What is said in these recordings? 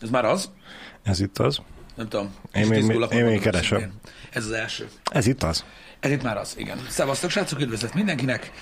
Ez már az? Ez itt az. Nem tudom. Én még- izgulok, én még keresem. Ez az első. Ez itt az. Ez itt már az, igen. Szevasztok, srácok, üdvözlet mindenkinek.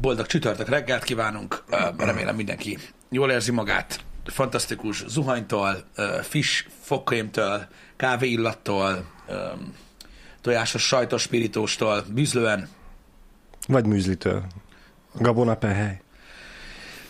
Boldog csütörtök reggelt kívánunk. Remélem mindenki jól érzi magát. Fantasztikus zuhanytól, fish fogkrémtől, kávéillattól, tojásos sajtos spiritóstól, bűzlően. Vagy műzlitől. Gabonapehely.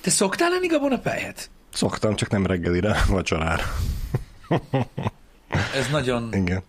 Te szoktál lenni gabonapelyhet? Szoktam, csak nem reggelire, vacsorára. Ez nagyon, Igen.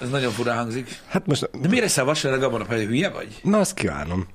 ez nagyon furán hangzik. Hát most, De miért eszel vasárra gabonapelyhet? Hülye vagy? na azt kívánom.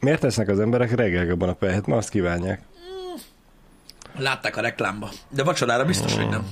Miért tesznek az emberek reggel gabonapehelyet? Ma azt kívánják. Látták a reklámba. De vacsorára biztos, hogy nem.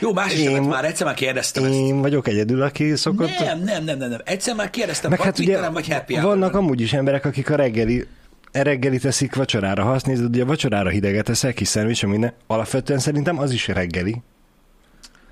Jó, más is Én- Én... már egyszer már kérdeztem ezt. Én vagyok egyedül, aki szokott... Nem, nem, nem, nem, nem. Egyszer már kérdeztem, Meg vagy hát ugye vagy happy vannak Hour-on. amúgy is emberek, akik a reggeli e reggeli teszik vacsorára. Ha azt nézed, hogy a vacsorára hideget eszel, kis szendvics, meg minden, alapvetően szerintem az is reggeli.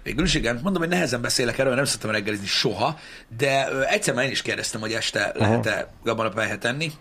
Végül is igen, mondom, hogy nehezen beszélek erről, nem szoktam reggelizni soha, de egyszer már én is kérdeztem, hogy este lehet-e gabonapehelyet enni.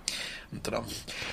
Nem tudom.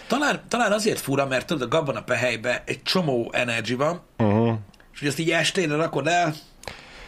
Talán, talán azért fura, mert tudod, a gabonapehelybe egy csomó energy van, Uh-huh. és hogy azt így estére rakod el,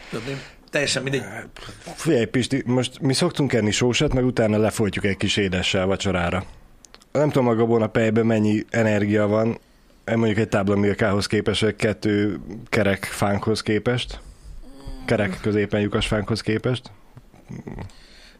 tudod, teljesen mindegy. Figyelj, Pisti, most mi szoktunk enni sósat, meg utána lefolytjuk egy kis édessel vacsorára. Nem tudom, a gabonapejben mennyi energia van, mondjuk egy tábla milkához képest, vagy kettő kerek fánkhoz képest. Kerek középen lyukas fánkhoz képest.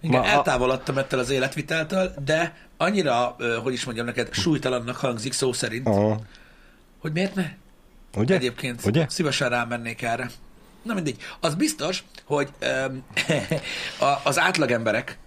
Igen, Ma eltávolodtam ettől az életviteltől, de annyira, hogy is mondjam neked, súlytalannak hangzik szó szerint, Aha. hogy miért ne? Ugye? Egyébként Ugye? szívesen rámennék erre. Na mindegy. Az biztos, hogy öm, az átlag emberek,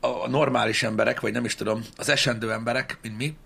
a normális emberek, vagy nem is tudom, az esendő emberek, mint mi,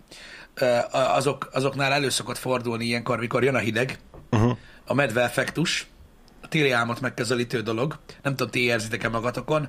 azok, azoknál elő szokott fordulni ilyenkor, mikor jön a hideg, Uh-huh. a medve effektus, a téli álmot megközelítő dolog. Nem tudom, ti érzitek-e magatokon,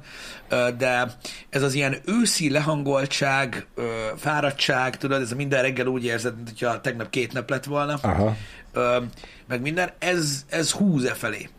de ez az ilyen őszi lehangoltság, fáradtság, tudod, ez minden reggel úgy érzed, mint hogyha tegnap két nap lett volna Aha. meg minden, ez, ez húz e felé.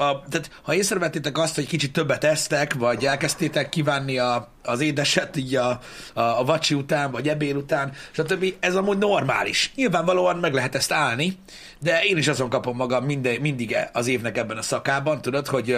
A, tehát, ha észrevettétek azt, hogy kicsit többet esztek, vagy elkezdtétek kívánni a, az édeset így a, a, a vacsi után, vagy ebéd után, stb. Ez amúgy normális. Nyilvánvalóan meg lehet ezt állni, de én is azon kapom magam minden, mindig az évnek ebben a szakában, tudod, hogy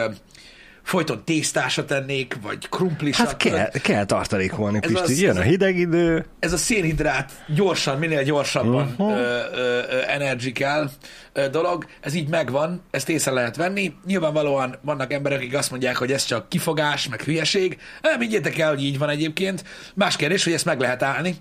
folyton tésztásat ennék, vagy krumplisat. Hát kell, kell tartalékolni, Ez Pisti. az- Jön a hideg idő, ez a szénhidrát gyorsan, minél gyorsabban Mhm. uh-huh. ö, ö, energy kell ö, dolog, ez így megvan, ezt észre lehet venni. Nyilvánvalóan vannak emberek, akik azt mondják, hogy ez csak kifogás, meg hülyeség. Nem higgyétek el, hogy így van egyébként. Más kérdés, hogy ezt meg lehet állni,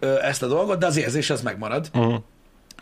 ö, ezt a dolgot, de az érzés az megmarad, uh-huh.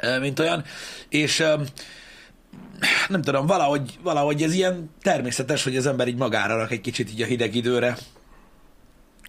ö, mint olyan. És ö, nem tudom, valahogy, valahogy ez ilyen természetes, hogy az ember így magára rak egy kicsit így a hideg időre.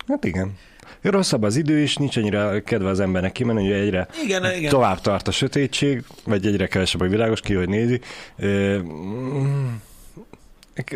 Hát igen. Rosszabb az idő is, nincs annyira kedve az embernek kimenni, hogy egyre Igen, igen. tovább tart a sötétség, vagy egyre kevesebb a világos, ki, hogy nézi.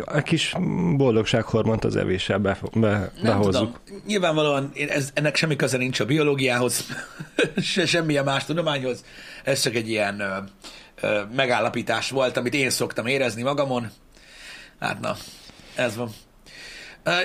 A kis boldogsághormont az evéssel be, be, behozzuk. tudom. Nyilvánvalóan ez, ennek semmi köze nincs a biológiához, se semmilyen más tudományhoz. Ez csak egy ilyen megállapítás volt, amit én szoktam érezni magamon. Hát na, ez van.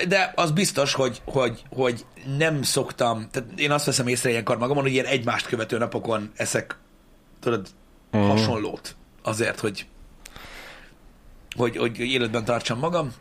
De az biztos, hogy, hogy, hogy nem szoktam, tehát én azt veszem észre ilyenkor magamon, hogy ilyen egymást követő napokon eszek, tudod, Mhm. hasonlót azért, hogy hogy, hogy életben tartsam magam.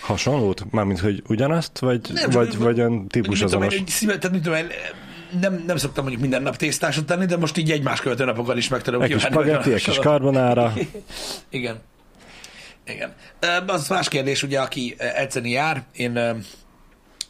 Hasonlót? Mármint, hogy ugyanazt, vagy, Nem, vagy, vagy olyan típus én, azonos? egy szíve, tehát mit tudom én, nem, nem szoktam mondjuk minden nap tésztásot tenni, de most így egymás követő napokon is meg tudom Egy kis spagetti, egy kis karbonára. Igen. Igen. Az más kérdés, ugye, aki edzeni jár, én,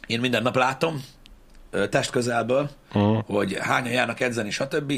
én minden nap látom ö, testközelből, Uh-huh. hogy hányan járnak edzeni, stb.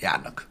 Járnak.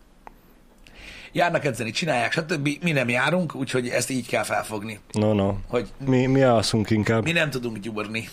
Járnak edzeni, csinálják, stb. Mi nem járunk, úgyhogy ezt így kell felfogni, No, no. hogy Mi, mi alszunk inkább. mi nem tudunk gyúrni.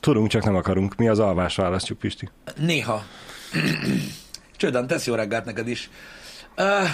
Tudunk, csak nem akarunk. Mi az alvás választjuk, Pisti. Néha. Csődan, tesz jó reggelt neked is.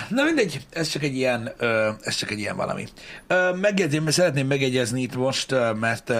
Na mindegy, ez csak egy ilyen, ez csak egy ilyen valami. Megjegyzem, szeretném megjegyezni itt most, mert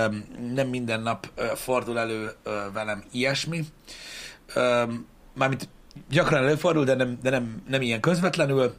nem minden nap fordul elő velem ilyesmi. Mármint gyakran előfordul, de nem, de nem, nem ilyen közvetlenül.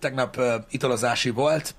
Tegnap italozási volt,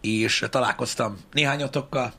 és találkoztam néhányotokkal,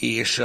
és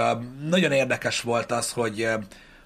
nagyon érdekes volt az, hogy,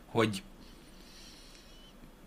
hogy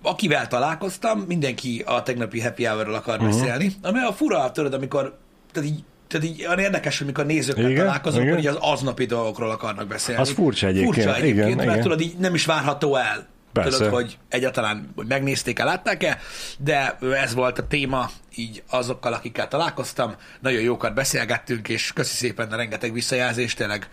akivel találkoztam, mindenki a tegnapi happy hour-ról akar uh-huh. beszélni, ami a fura, tudod, amikor, tehát így, tehát így olyan érdekes, hogy mikor nézőkkel Igen, találkozunk, igen. hogy az aznapi dolgokról akarnak beszélni. Az furcsa egyébként, Furcsa egyébként, igen, mert igen. tudod, így nem is várható el. Persze. Tudod, hogy egyáltalán hogy megnézték-e, látták-e, de ez volt a téma így azokkal, akikkel találkoztam. Nagyon jókat beszélgettünk, és köszi szépen a rengeteg visszajelzést, tényleg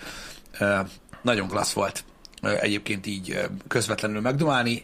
nagyon klassz volt egyébként így közvetlenül megdumálni.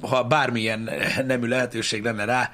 Ha bármilyen nemű lehetőség lenne rá,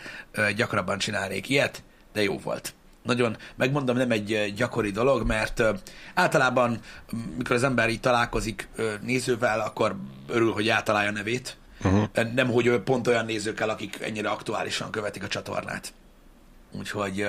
gyakrabban csinálnék ilyet, de jó volt. Nagyon, megmondom, nem egy gyakori dolog, mert általában, mikor az ember így találkozik nézővel, akkor örül, hogy általálja a nevét. Uh-huh. Nem, hogy pont olyan nézőkkel, akik ennyire aktuálisan követik a csatornát. Úgyhogy,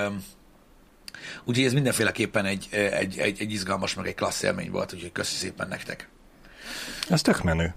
úgyhogy ez mindenféleképpen egy, egy, egy, egy izgalmas, meg egy klassz élmény volt, úgyhogy köszi szépen nektek. Ez tök menő.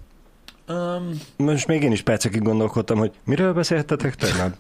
Um, Most még én is percekig gondolkodtam, hogy miről beszéltetek tegnap?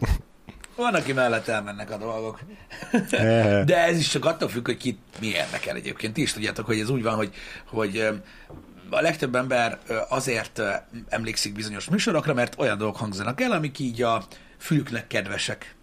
van, aki mellett elmennek a dolgok. De ez is csak attól függ, hogy kit mi érdekel egyébként. Ti is tudjátok, hogy ez úgy van, hogy, hogy a legtöbb ember azért emlékszik bizonyos műsorokra, mert olyan dolgok hangzanak el, amik így a fülüknek kedvesek,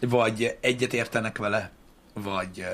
vagy egyet értenek vele, vagy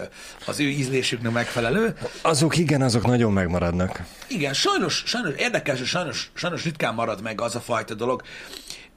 az ő ízlésüknek megfelelő. Azok igen, azok nagyon megmaradnak. Igen, sajnos, sajnos érdekes, sajnos, sajnos ritkán marad meg az a fajta dolog.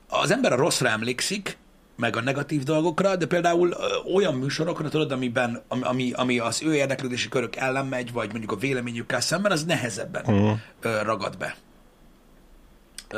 Az ember a rosszra emlékszik, meg a negatív dolgokra, de például olyan műsorokra, tudod, amiben, ami, ami, az ő érdeklődési körök ellen megy, vagy mondjuk a véleményükkel szemben, az nehezebben uh-huh. ragad be.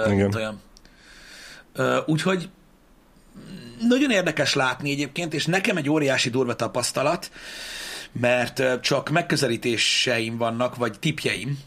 Igen. olyan. Úgyhogy nagyon érdekes látni egyébként, és nekem egy óriási durva tapasztalat, mert csak megközelítéseim vannak, vagy tipjeim,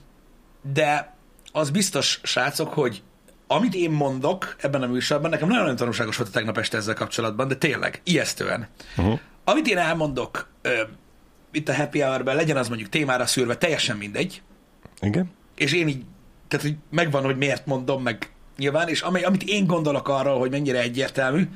de az biztos, srácok, hogy amit én mondok ebben a műsorban, nekem nagyon-nagyon tanulságos volt a tegnap este ezzel kapcsolatban, de tényleg, ijesztően. Uh-huh. Amit én elmondok ö, itt a happy hour legyen az mondjuk témára szűrve, teljesen mindegy, Igen? és én így, tehát hogy megvan, hogy miért mondom, meg nyilván, és amely, amit én gondolok arról, hogy mennyire egyértelmű,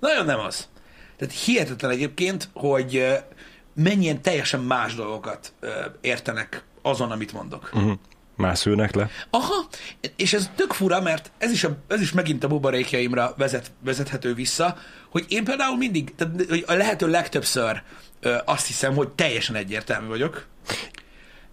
nagyon nem az. Tehát hihetetlen egyébként, hogy mennyien teljesen más dolgokat értenek azon, amit mondok. Uh-huh. Már szülnek le. Aha, és ez tök fura, mert ez is, a, ez is megint a buborékjaimra vezet, vezethető vissza, hogy én például mindig, tehát hogy a lehető legtöbbször ö, azt hiszem, hogy teljesen egyértelmű vagyok.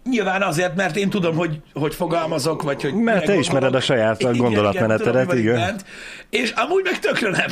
Nyilván azért, mert én tudom, hogy, hogy fogalmazok, vagy hogy... Mert te ismered a saját Igen, igen, gondolatmenetedet, igen. itt bent. És amúgy meg tökre nem.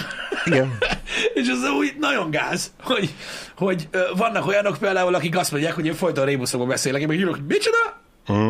Igen. és az úgy nagyon gáz, hogy, hogy vannak olyanok például, akik azt mondják, hogy én folyton rébuszokban beszélek, én meg írok, hogy micsoda? Ö,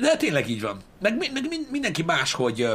De tényleg így van. Meg, meg min- mindenki máshogy ö,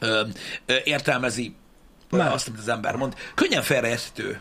ö, ö, értelmezi ö, azt, amit az ember mond. Könnyen félreérthető,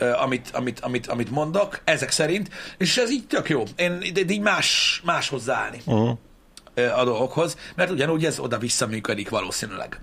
amit, amit, amit, amit mondok, ezek szerint, és ez így tök jó. Én így más, más hozzáállni Uh-huh. a dolgokhoz, mert ugyanúgy ez oda-vissza működik valószínűleg.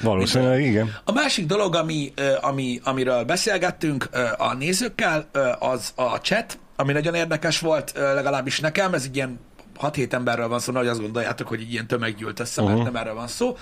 Valószínűleg igen. A másik dolog, ami, ami, amiről beszélgettünk a nézőkkel, az a chat, ami nagyon érdekes volt, legalábbis nekem, ez egy ilyen 6-7 emberről van szó, nagy azt gondoljátok, hogy ilyen tömeg gyűlt össze, mert Uh-huh. nem erről van szó,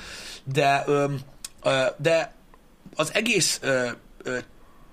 de, de az egész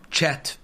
chat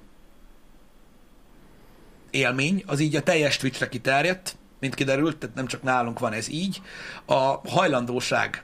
élmény, az így a teljes Twitchre kiterjedt, mint kiderült, tehát nem csak nálunk van ez így. A hajlandóság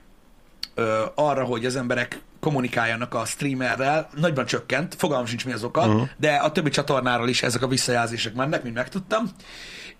ö, arra, hogy az emberek kommunikáljanak a streamerrel, nagyban csökkent, fogalmam sincs mi az oka, uh-huh. de a többi csatornáról is ezek a visszajelzések mennek, mint megtudtam,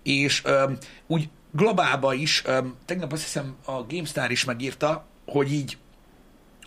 és ö, úgy globálban is, ö, tegnap azt hiszem a GameStar is megírta, hogy így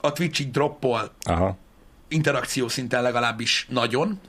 a Twitch így droppol Aha. interakció szinten legalábbis nagyon.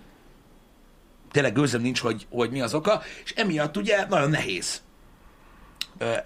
Tényleg gőzem nincs, hogy, hogy mi az oka, és emiatt ugye nagyon nehéz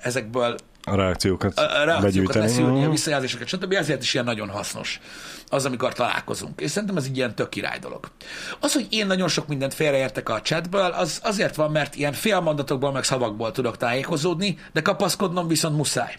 ezekből A reakciókat, a- reakciókat leszűrni, a Mhm. visszajelzéseket, stb. Ezért is ilyen nagyon hasznos az, amikor találkozunk. És szerintem ez egy ilyen tök király dolog. Az, hogy én nagyon sok mindent félreértek a chatből, az azért van, mert ilyen félmondatokból, meg szavakból tudok tájékozódni, de kapaszkodnom viszont muszáj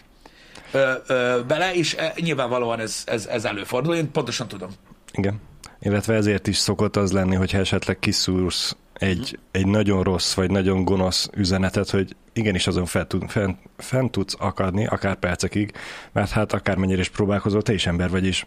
ö, ö, bele, és e, nyilvánvalóan ez, ez, ez előfordul, én pontosan tudom. Igen. Illetve ezért is szokott az lenni, hogyha esetleg kiszúrsz egy, egy nagyon rossz vagy nagyon gonosz üzenetet, hogy igenis azon fel tud, fent, fent tudsz akadni, akár percekig, mert hát akármennyire is próbálkozol, te is ember vagy is.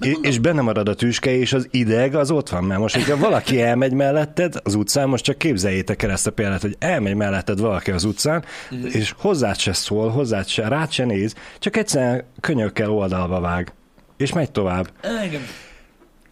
É- és benne marad a tüske, és az ideg az ott van, mert most, hogyha valaki elmegy melletted az utcán, most csak képzeljétek el ezt a példát, hogy elmegy melletted valaki az utcán, és hozzád se szól, hozzád se, rád se néz, csak egyszerűen könyökkel oldalba vág. és megy tovább. Igen.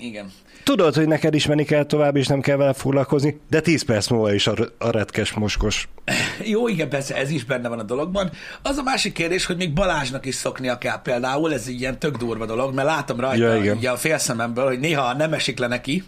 Igen. Tudod, hogy neked is menni kell tovább, és nem kell vele foglalkozni, de 10 perc múlva is a, a retkes moskos. Jó, igen, persze ez is benne van a dologban. Az a másik kérdés, hogy még Balázsnak is szoknia kell például, ez egy ilyen tök durva dolog, mert látom rajta Ja, igen. ugye a félszememből, hogy néha nem esik le neki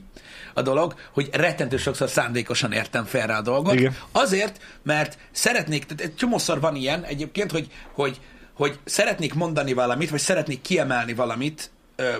a dolog, hogy rettentő sokszor szándékosan értem félre a dolgot. Igen. Azért, mert szeretnék, tehát egy csomószor van ilyen egyébként, hogy, hogy, hogy szeretnék mondani valamit, vagy szeretnék kiemelni valamit,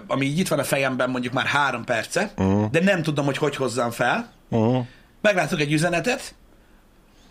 ami így itt van a fejemben mondjuk már három perce, uh-huh. de nem tudom, hogy hogy hozzam fel, Uh-huh. meglátok egy üzenetet,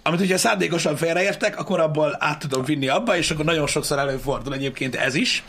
amit ugye szándékosan félreértek, akkor abból át tudom vinni abba, és akkor nagyon sokszor előfordul egyébként ez is.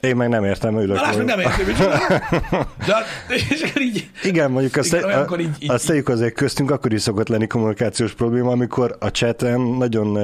Én meg nem értem, ülök. Balázs meg nem értem, csinál. De, és akkor így, Igen, mondjuk azt, Igen, a, így- így- azt tegyük azért köztünk, akkor is szokott lenni kommunikációs probléma, amikor a chaten nagyon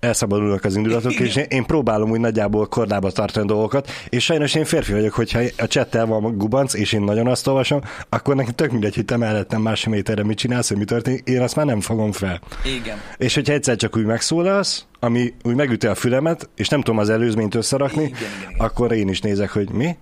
elszabadulnak az indulatok, Igen. és én, én próbálom úgy nagyjából kordába tartani dolgokat, és sajnos én férfi vagyok, hogyha a chattel van gubanc, és én nagyon azt olvasom, akkor nekem tök mindegy, hogy te mellettem másfél méterre mit csinálsz, hogy mi történik, én azt már nem fogom fel. igen. És hogyha egyszer csak úgy megszólalsz, ami úgy megüti a fülemet, és nem tudom az előzményt összerakni, Igen, igen, igen. akkor én is nézek, hogy mi?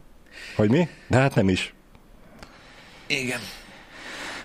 Hogy mi? De hát nem is. Igen.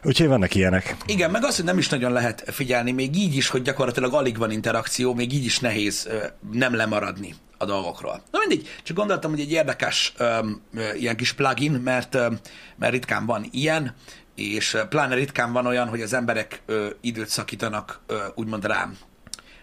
Úgyhogy vannak ilyenek. Igen, meg az, hogy nem is nagyon lehet figyelni, még így is, hogy gyakorlatilag alig van interakció, még így is nehéz nem lemaradni a dolgokról. Na mindegy, csak gondoltam, hogy egy érdekes ö, ö, ilyen kis plugin, mert, ö, mert ritkán van ilyen, és pláne ritkán van olyan, hogy az emberek ö, időt szakítanak ö, úgymond rám.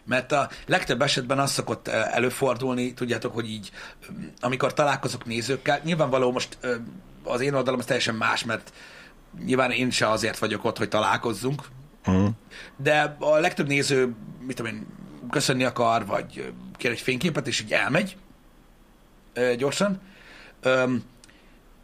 Mert a legtöbb esetben az szokott előfordulni, tudjátok, hogy így, amikor találkozok nézőkkel, nyilvánvaló most ö, az én oldalam az teljesen más, mert nyilván én se azért vagyok ott, hogy találkozzunk, Mm. de a legtöbb néző, mit tudom én, köszönni akar, vagy kér egy fényképet, és így elmegy ö, gyorsan.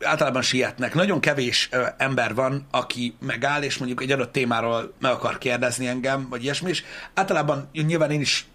Általában sietnek. Nagyon kevés ö, ember van, aki megáll, és mondjuk egy adott témáról meg akar kérdezni engem, vagy ilyesmi, és általában nyilván én is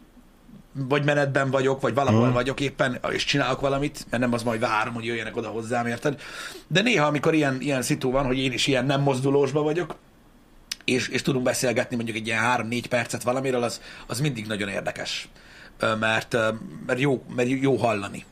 vagy menetben vagyok, vagy valahol Mhm. vagyok éppen, és csinálok valamit, mert nem az majd várom, hogy jöjjenek oda hozzám, érted? De néha, amikor ilyen, ilyen szitu van, hogy én is ilyen nem mozdulósba vagyok, és, és tudunk beszélgetni mondjuk egy ilyen három-négy percet valamiről, az, az mindig nagyon érdekes. Mert, mert, jó, mert jó hallani.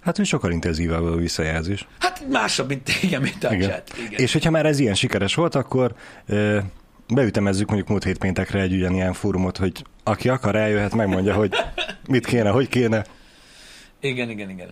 Hát, hogy sokkal intenzívebb a visszajelzés. Hát másabb, mint, igen, mint a Igen. chat. Igen. És hogyha már ez ilyen sikeres volt, akkor beütemezzük mondjuk múlt hét péntekre egy ugyanilyen fórumot, hogy aki akar, eljöhet, megmondja, hogy mit kéne, hogy kéne. Igen, igen, igen.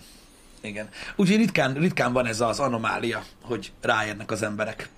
igen. Úgyhogy ritkán, ritkán van ez az anomália, hogy rájönnek az emberek,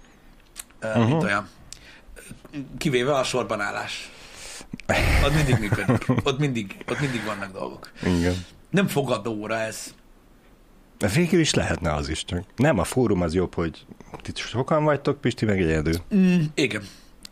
uh-huh. mint olyan. Kivéve a sorbanállás. Ott mindig működik. Ott mindig, ott mindig vannak dolgok. Igen. Nem fogadóra ez. Végül is lehetne az is, csak nem, a fórum az jobb, hogy ti sokan vagytok, Pisti meg egyedül. Mm, igen.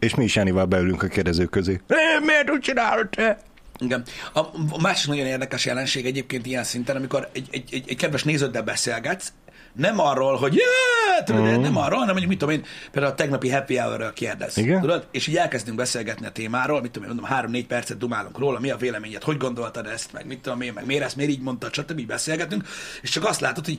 És mi is Jánival beülünk a kérdezők közé. "Eh, Miért úgy csinálod te? Igen. A, a másik nagyon érdekes jelenség egyébként ilyen szinten, amikor egy, egy, egy, egy kedves néződdel beszélgetsz, nem arról, hogy yeah! tudod, mm. nem arról, hanem hogy mit tudom én, például a tegnapi happy hour-ről kérdez. Igen. Tudod? És így elkezdünk beszélgetni a témáról, mit tudom én, mondom, három-négy percet dumálunk róla, mi a véleményed, hogy gondoltad ezt, meg mit tudom én, meg miért ezt, miért így mondtad, stb. így beszélgetünk, és csak azt látod, hogy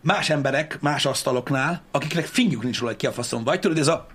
más emberek, más asztaloknál, akiknek fingjuk nincs róla, hogy ki a faszom vagy, tudod, ez a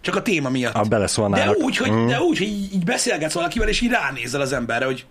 csak a téma miatt. A De beleszólnának. úgy, hogy, Mm. de úgy, hogy így, így beszélgetsz valakivel, és így ránézel az emberre, hogy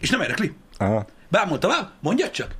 és nem érdekli. Aha. Bámul tovább, mondjad csak.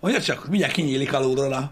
Mondjad csak, mindjárt kinyílik alulról a,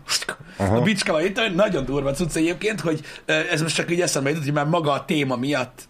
a bicska, vagy itt nagyon durva cucc egyébként, hogy ez most csak így eszembe jutott, hogy már maga a téma miatt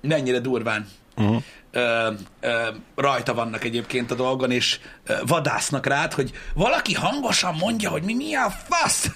mennyire durván Uh-huh. ö, ö, rajta vannak egyébként a dolgon, és ö, vadásznak rád, hogy valaki hangosan mondja, hogy mi, mi a fasz.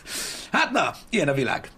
Hát na, ilyen a világ.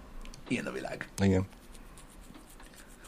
Ilyen a világ Igen.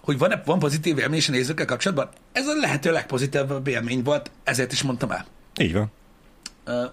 hogy van-e, van pozitív élmény is a nézőkkel kapcsolatban? Ez a lehető legpozitívabb élmény volt, ezért is mondtam el. Így van.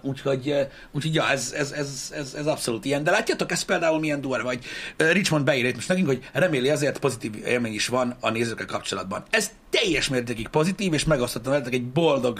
Úgyhogy, úgyhogy ja, ez, ez, ez, ez, ez abszolút ilyen. De látjátok, ez például milyen durva, vagy Richmond beír itt most nekünk, hogy reméli azért pozitív élmény is van a nézőkkel kapcsolatban. Ez teljes mértékig pozitív, és megosztottam veletek egy boldog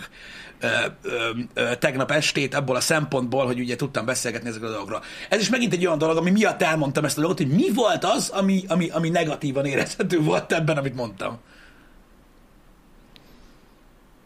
uh, uh, uh, tegnap estét abból a szempontból, hogy ugye tudtam beszélgetni ezekről a dolgokról. Ez is megint egy olyan dolog, ami miatt elmondtam ezt a dolgot, hogy mi volt az, ami, ami, ami negatívan érezhető volt ebben, amit mondtam.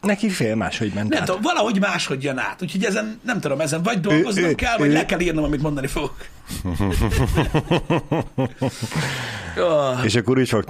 Neki fél máshogy ment Nem át. tudom, valahogy máshogy jön át. Úgyhogy ezen, nem tudom, ezen vagy dolgoznom ő- kell, vagy ő- le kell írnom, amit mondani fogok. oh, És akkor úgy fog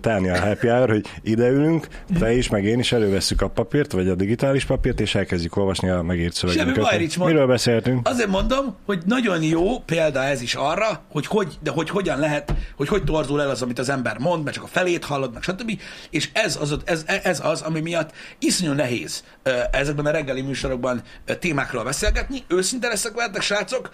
telni a happy hour, hogy ideülünk, te is, meg én is elővesszük a papírt, vagy a digitális papírt, és elkezdjük olvasni a megírt szövegünket. baj, Richmond. Miről beszéltünk? Azért mondom, hogy nagyon jó példa ez is arra, hogy, hogy, de hogy hogyan lehet, hogy hogy torzul el az, amit az ember mond, mert csak a felét hallod, meg stb. És ez az, ez, ez az, ami miatt iszonyú nehéz ezekben a reggeli műsorokban témákról beszélgetni. Őszinte leszek veletek, srácok.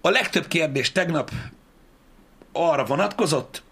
A legtöbb kérdés tegnap arra vonatkozott,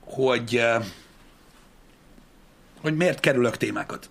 hogy, hogy miért kerülök témákat.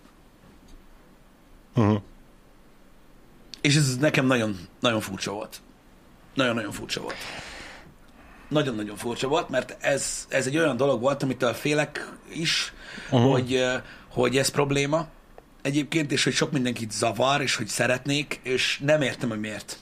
Uh-huh. És ez nekem nagyon, nagyon furcsa volt. Nagyon-nagyon furcsa volt. Nagyon-nagyon furcsa volt, mert ez, ez egy olyan dolog volt, amitől félek is, uh-huh. hogy, hogy ez probléma egyébként, és hogy sok mindenkit zavar, és hogy szeretnék, és nem értem, hogy miért.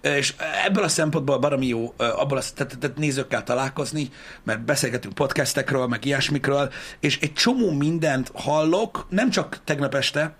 És ebből a szempontból baromi jó abból a, tehát, tehát nézőkkel találkozni, mert beszélgetünk podcastekről, meg ilyesmikről, és egy csomó mindent hallok, nem csak tegnap este,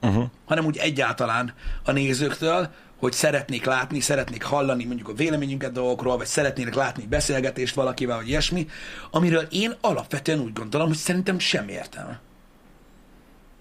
Uh-huh. hanem úgy egyáltalán a nézőktől, hogy szeretnék látni, szeretnék hallani mondjuk a véleményünket dolgokról, vagy szeretnének látni beszélgetést valakivel, vagy ilyesmi, amiről én alapvetően úgy gondolom, hogy szerintem semmi értelme.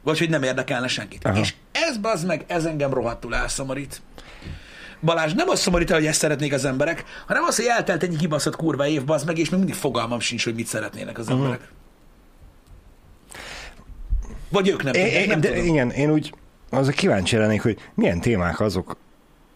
Vagy hogy nem érdekelne senkit. Aha. És ez bazd meg, ez engem rohadtul elszomorít. Balázs, nem az szomorít el, hogy ezt szeretnék az emberek, hanem az, hogy eltelt egy kibaszott kurva év, bazd meg, és még mindig fogalmam sincs, hogy mit szeretnének az emberek. Vagy ők nem tudják, É, nem de, tudom. igen, én úgy az kíváncsi lennék, hogy milyen témák azok,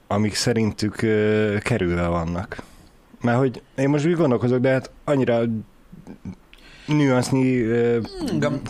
amik szerintük ö, kerülve vannak. Mert hogy én most úgy gondolkozok, de hát annyira nüansznyi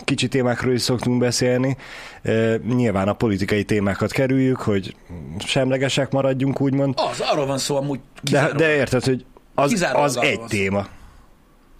kicsi témákról is szoktunk beszélni. Nyilván a politikai témákat kerüljük, hogy semlegesek maradjunk, úgymond. Az, arról van szó amúgy De, de érted, hogy az, az egy téma.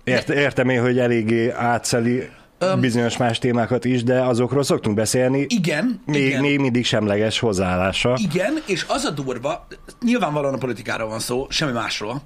Ért, értem én, hogy eléggé átszeli Öm. bizonyos más témákat is, de azokról szoktunk beszélni, Igen, még, igen, még mindig semleges hozzáállása. igen, és az a durva, nyilvánvalóan a politikáról van szó, semmi másról,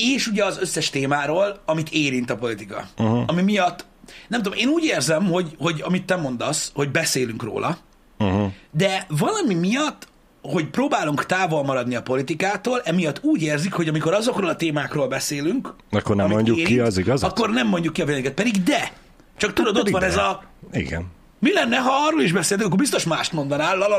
és ugye az összes témáról, amit érint a politika. Uh-huh. Ami miatt, nem tudom, én úgy érzem, hogy, hogy amit te mondasz, hogy beszélünk róla, Uh-huh. de valami miatt, hogy próbálunk távol maradni a politikától, emiatt úgy érzik, hogy amikor azokról a témákról beszélünk, Akkor nem mondjuk ki az igazat? Akkor nem mondjuk ki a véleményeket. Pedig de! Csak tudod, ott Pedig van de. ez a Igen. mi lenne, ha arról is beszéltünk, akkor biztos mást mondanál, la, la,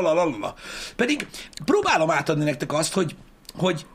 la, la, la. Pedig próbálom átadni nektek azt, hogy, hogy,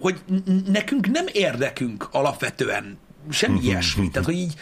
hogy nekünk nem érdekünk alapvetően semmi ilyesmi. Tehát, hogy így,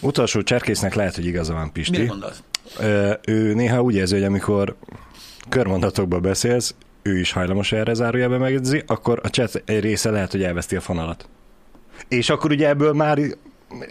Utolsó cserkésznek lehet, hogy igaza van, mire Pisti. gondolsz? Ö, ő néha úgy érzi, hogy amikor körmondatokba beszélsz, ő is hajlamos erre zárójelbe megjegyzi, akkor a chat része lehet, hogy elveszti a fonalat. És akkor ugye ebből már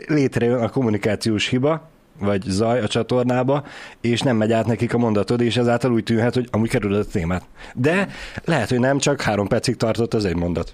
létrejön a kommunikációs hiba, vagy zaj a csatornába, és nem megy át nekik a mondatod, és ezáltal úgy tűnhet, hogy amúgy kerülöd a témát. De lehet, hogy nem, csak három percig tartott az egy mondat.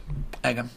Igen.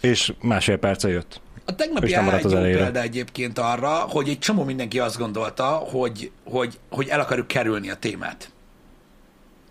És másfél perce jött. A tegnapi egy jó példa egyébként arra, hogy egy csomó mindenki azt gondolta, hogy, hogy, hogy el akarjuk kerülni a témát.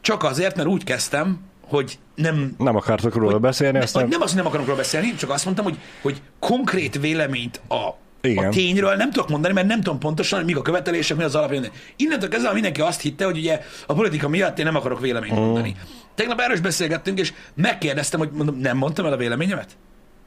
Csak azért, mert úgy kezdtem, hogy nem Nem akartok róla beszélni, Ne, aztán... Nem azt, hogy nem akarok róla beszélni, csak azt mondtam, hogy, hogy konkrét véleményt a, a Igen. tényről nem tudok mondani, mert nem tudom pontosan, hogy mik a követelések, mi az alapján. Innentől kezdve mindenki azt hitte, hogy ugye a politika miatt én nem akarok véleményt Mhm. mondani. Tegnap erről is beszélgettünk, és megkérdeztem, hogy mondom, nem mondtam el a véleményemet?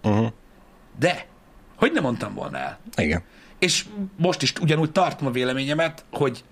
Uh-huh. De, hogy nem mondtam volna el? Igen. És most is ugyanúgy tartom a véleményemet, hogy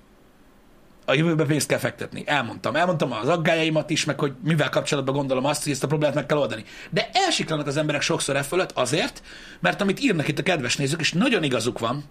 a jövőbe pénzt kell fektetni. Elmondtam. Elmondtam az aggájaimat is, meg hogy mivel kapcsolatban gondolom azt, hogy ezt a problémát meg kell oldani. De elsiklanak az emberek sokszor e fölött azért, mert amit írnak itt a kedves nézők, és nagyon igazuk van,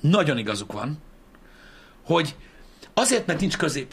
nagyon igazuk van, hogy azért, mert nincs közép.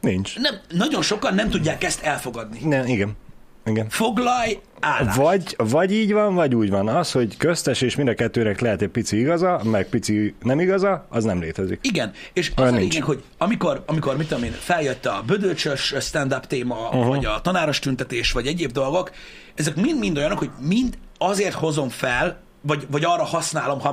Nincs. Nem, nagyon sokan nem tudják ezt elfogadni. Ne, igen. Igen. Foglalj állást. Vagy, vagy így van, vagy úgy van. Az, hogy köztes és mind a kettőnek lehet egy pici igaza, meg pici nem igaza, az nem létezik. Igen, és az a lényeg, hogy amikor, amikor mit tudom én, feljött a bödöcsös stand-up téma, uh-huh. vagy a tanáros tüntetés, vagy egyéb dolgok, ezek mind-mind olyanok, hogy mind azért hozom fel, vagy, vagy arra használom, ha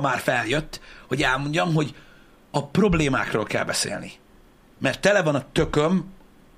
már feljött, hogy elmondjam, hogy a problémákról kell beszélni. Mert tele van a tököm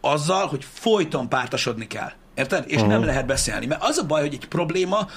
azzal, hogy folyton pártosodni kell. Érted? És uh-huh. nem lehet beszélni. Mert az a baj, hogy egy probléma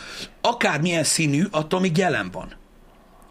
akármilyen színű, attól még jelen van.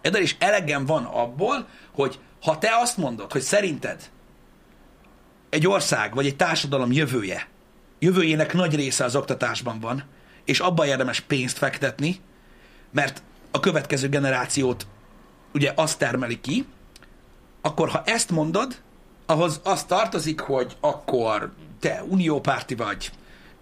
Érted? És elegem van abból, hogy ha te azt mondod, hogy szerinted egy ország vagy egy társadalom jövője jövőjének nagy része az oktatásban van, és abban érdemes pénzt fektetni, mert a következő generációt ugye azt termeli ki, akkor ha ezt mondod, ahhoz az tartozik, hogy akkor te uniópárti vagy,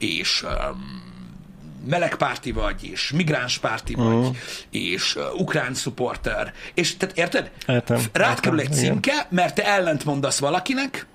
és um, melegpárti vagy, és migránspárti vagy, uh-huh. és uh, ukrán supporter. És tehát érted? Értem, Rád kerül egy értem, igen. címke, mert te ellent mondasz valakinek,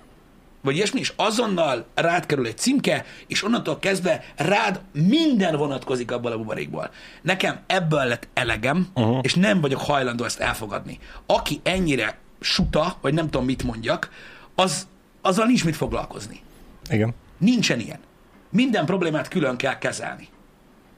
vagy ilyesmi, és azonnal rád kerül egy címke, és onnantól kezdve rád minden vonatkozik abból a buborékból. Nekem ebből lett elegem, uh-huh. és nem vagyok hajlandó ezt elfogadni. Aki ennyire suta, vagy nem tudom mit mondjak, az, azzal nincs mit foglalkozni. Igen. Nincsen ilyen. Minden problémát külön kell kezelni.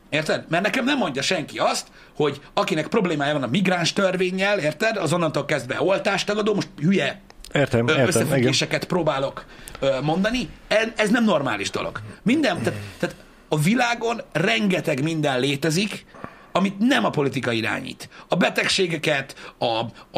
Érted? Mert nekem nem mondja senki azt, hogy akinek problémája van a migráns törvényel, érted? Az onnantól kezdve oltástagadó, most hülye Értem, értem, igen. összefüggéseket próbálok ö, mondani. Ez, ez nem normális dolog. Minden, tehát, tehát a világon rengeteg minden létezik, amit nem a politika irányít. A betegségeket, a,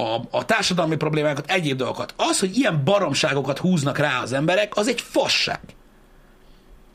a, a társadalmi problémákat, egyéb dolgokat. Az, hogy ilyen baromságokat húznak rá az emberek, az egy fasság.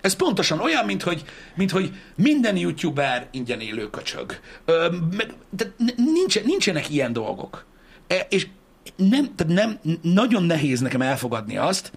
Ez pontosan olyan, mint hogy, mint hogy minden youtuber ingyen élő köcsög. Ö, meg, n- nincsen, nincsenek ilyen dolgok. E, és nem, tehát nem, nagyon nehéz nekem elfogadni azt,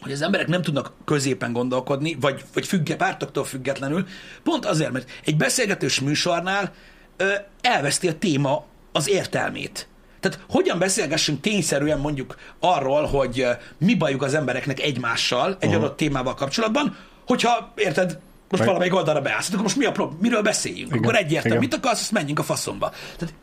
hogy az emberek nem tudnak középen gondolkodni, vagy, vagy függe, pártoktól függetlenül, pont azért, mert egy beszélgetős műsornál ö, elveszti a téma az értelmét. Tehát hogyan beszélgessünk tényszerűen mondjuk arról, hogy mi bajuk az embereknek egymással egy adott témával kapcsolatban, hogyha, érted, most Meg- valamelyik oldalra beállsz, akkor most mi a problém, miről beszéljünk? Igen, Akkor egyértelmű, igen. mit akarsz, azt menjünk a faszomba. Tehát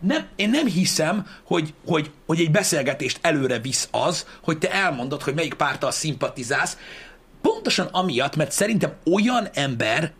nem, én nem hiszem, hogy, hogy, hogy egy beszélgetést előre visz az, hogy te elmondod, hogy melyik párttal szimpatizálsz, pontosan amiatt, mert szerintem olyan ember,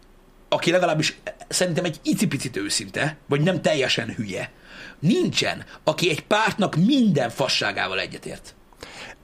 aki legalábbis szerintem egy icipicit őszinte, vagy nem teljesen hülye, nincsen, aki egy pártnak minden fasságával egyetért.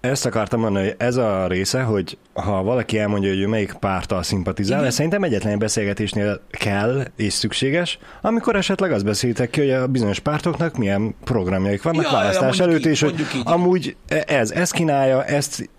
Ezt akartam mondani, hogy ez a része, hogy ha valaki elmondja, hogy ő melyik párttal szimpatizál, Igen. ez szerintem egyetlen egy beszélgetésnél kell és szükséges, amikor esetleg azt beszéltek ki, hogy a bizonyos pártoknak milyen programjaik vannak Ja, ja, választás mondjuk előtt, így, és hogy így. amúgy ez ezt kínálja, ezt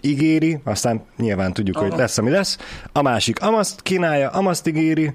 ígéri, aztán nyilván tudjuk, hogy Aha. lesz, ami lesz. A másik amazt kínálja, amazt ígéri,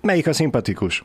melyik a szimpatikus?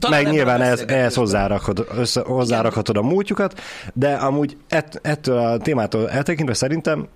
Talán Meg nyilván ez, ehhez hozzárakhatod, össze, hozzárakhatod a múltjukat, de amúgy ett, ettől a témától eltekintve szerintem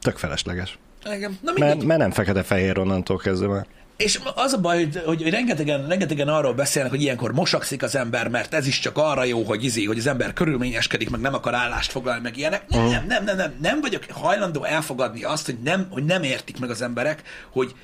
tök felesleges. Igen. Na. Mert, mert nem fekete-fehér onnantól kezdve már. És az a baj, hogy, hogy rengetegen, rengetegen arról beszélnek, hogy ilyenkor mosakszik az ember, mert ez is csak arra jó, hogy izé, hogy az ember körülményeskedik, meg nem akar állást foglalni, meg ilyenek. Nem, nem, nem, nem, nem, nem vagyok hajlandó elfogadni azt, hogy nem, hogy nem értik meg az emberek, hogy,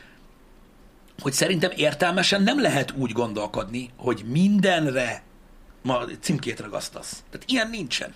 hogy szerintem értelmesen nem lehet úgy gondolkodni, hogy mindenre ma címkét ragasztasz. Tehát ilyen nincsen.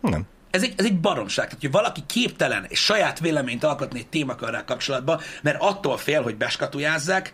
Nem. Ez egy, ez egy baromság. Tehát, hogy valaki képtelen és saját véleményt alkotni egy témakörrel kapcsolatban, mert attól fél, hogy beskatujázzák,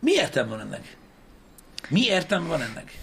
mi értelme van ennek? Mi értelme van ennek?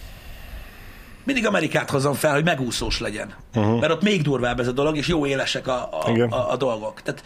Mindig Amerikát hozom fel, hogy megúszós legyen. Uh-huh. Mert ott még durvább ez a dolog, és jó élesek a, a, Igen. a, a dolgok. Tehát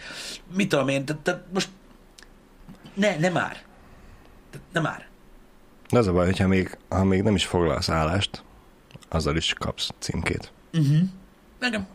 mit tudom én, tehát, tehát most ne, ne már. Tehát ne már. De az a baj, hogyha még, ha még nem is foglalsz állást, azzal is kapsz címkét. Nekem.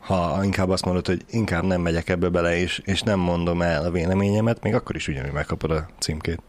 Ha inkább azt mondod, hogy inkább nem megyek ebbe bele, és, és nem mondom el a véleményemet, még akkor is ugyanúgy megkapod a címkét.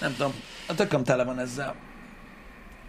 nem tudom, a tököm tele van ezzel.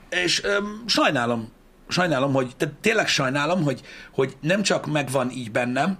És öm, sajnálom, sajnálom, hogy, tehát tényleg sajnálom, hogy, hogy nem csak megvan így bennem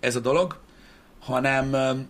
ez a dolog, hanem, öm,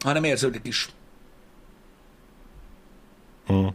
hanem érződik is. Mm.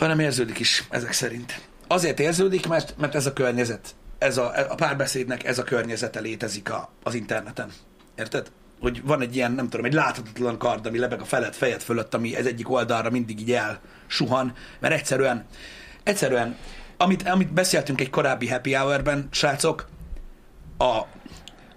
hanem érződik is ezek szerint. Azért érződik, mert, mert ez a környezet, ez a, a párbeszédnek ez a környezete létezik a, az interneten. Érted? Hogy van egy ilyen, nem tudom, egy láthatatlan kard, ami lebeg a felett, fejed fölött, ami ez egyik oldalra mindig így elsuhan, mert egyszerűen, egyszerűen, amit, amit beszéltünk egy korábbi happy hour-ben, srácok, a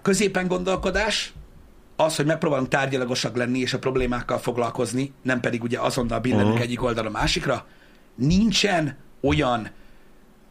középen gondolkodás, az, hogy megpróbálunk tárgyalagosak lenni és a problémákkal foglalkozni, nem pedig ugye azonnal billenünk uh-huh. egyik oldalra a másikra, nincsen olyan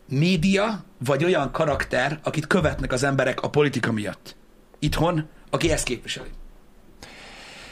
média, vagy olyan karakter, akit követnek az emberek a politika miatt. Itthon, aki ezt képviseli.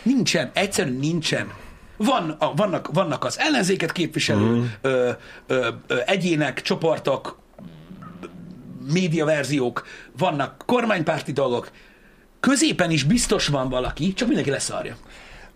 Nincsen, egyszerűen nincsen. Van, a, vannak, vannak az ellenzéket képviselő mm. ö, ö, ö, egyének, csoportok, médiaverziók, vannak kormánypárti dolgok, középen is biztos van valaki, csak mindenki leszarja.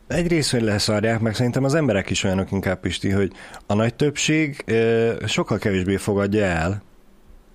Egyrészt, hogy leszarják, meg szerintem az emberek is olyanok inkább, Pisti, hogy a nagy többség ö, sokkal kevésbé fogadja el,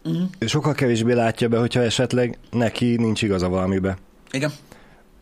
uh-huh. sokkal kevésbé látja be, hogyha esetleg neki nincs igaza valamibe. Igen.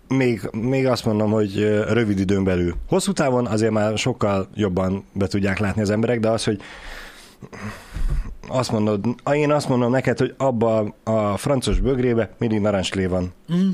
Még, még azt mondom, hogy rövid időn belül. Hosszú távon azért már sokkal jobban be tudják látni az emberek, de az, hogy azt mondod, én azt mondom neked, hogy abba a francos bögrébe mindig narancslé van. Mm.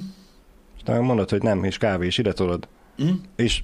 És te mondod, hogy nem, és kávé, és ide tolod. Mm. És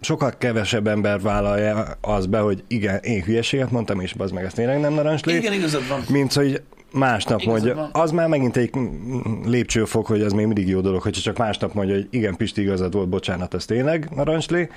sokkal kevesebb ember vállalja az be, hogy igen, én hülyeséget mondtam, és az meg ezt tényleg nem narancslé. Igen, igazad van. Mint hogy másnap Igazad mondja, van. az már megint egy lépcsőfok, hogy az még mindig jó dolog, hogyha csak másnap mondja, hogy igen, Pisti igazad volt, bocsánat, ez tényleg narancslé,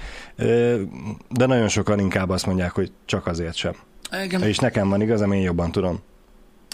de nagyon sokan inkább azt mondják, hogy csak azért sem. Igen, És nekem van igazam, én jobban tudom.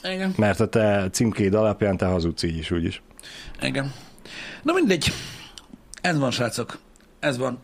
igen, Mert a te címkéd alapján te hazudsz így is, úgyis. igen. Na mindegy. Ez van, srácok. Ez van.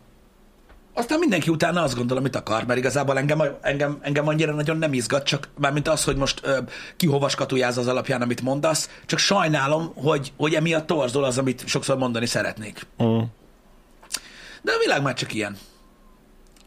Aztán mindenki utána azt gondol, amit akar, mert igazából engem, engem, engem annyira nagyon nem izgat, csak mármint az, hogy most ö, ki hova skatujáz az alapján, amit mondasz, csak sajnálom, hogy, hogy emiatt torzol az, amit sokszor mondani szeretnék. Mm. De a világ már csak ilyen.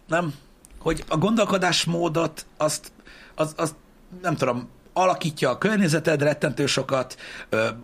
Nem? Hogy a gondolkodásmódot azt, az, az nem tudom, alakítja a környezeted rettentő sokat,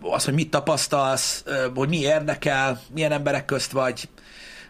az, hogy mit tapasztalsz, hogy mi érdekel, milyen emberek közt vagy.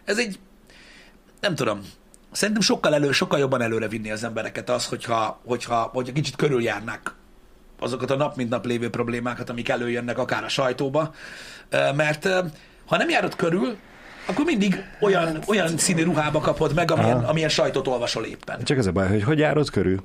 Ez egy, nem tudom, szerintem sokkal elő, sokkal jobban előre vinni az embereket az, hogyha, hogyha, hogyha kicsit körüljárnák azokat a nap mint nap lévő problémákat, amik előjönnek akár a sajtóba, mert ha nem járod körül, akkor mindig olyan, olyan színű ruhába kapod meg, amilyen, Aha. amilyen sajtót olvasol éppen. Csak ez a baj, hogy hogy járod körül?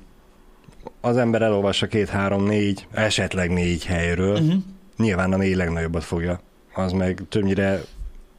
Az ember elolvassa két, három, négy, esetleg négy helyről. Mhm. Uh-huh. Nyilván a négy legnagyobbat fogja. Az meg többnyire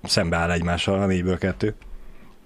szembeáll egymással, a négyből kettő.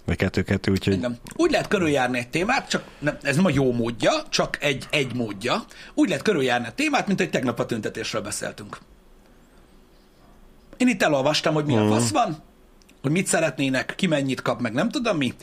Vagy kettő-kettő, úgyhogy Igen. Úgy lehet körüljárni egy témát, csak nem, ez nem a jó módja, csak egy, egy módja. Úgy lehet körüljárni a témát, mint hogy tegnap a tüntetésről beszéltünk. Én itt elolvastam, hogy mi a fasz van, hogy mit szeretnének, ki mennyit kap, meg nem tudom mi.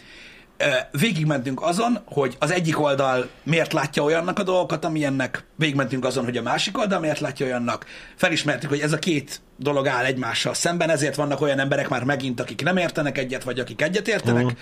Végigmentünk azon, hogy az egyik oldal miért látja olyannak a dolgokat, amilyennek. Végigmentünk azon, hogy a másik oldal miért látja olyannak. Felismertük, hogy ez a két dolog áll egymással szemben, ezért vannak olyan emberek már megint, akik nem értenek egyet, vagy akik egyet értenek. Mhm.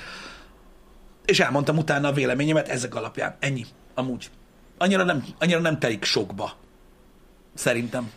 És elmondtam utána a véleményemet ezek alapján. Ennyi. Amúgy. Annyira nem, annyira nem telik sokba. Szerintem.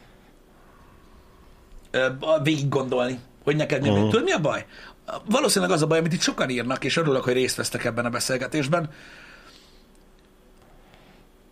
Végig gondolni, hogy neked mi uh-huh. Tudod, mi a baj? Valószínűleg az a baj, amit itt sokan írnak, és örülök, hogy részt vesztek ebben a beszélgetésben.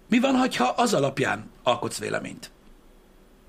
Mi van, ha az alapján alkotsz véleményt?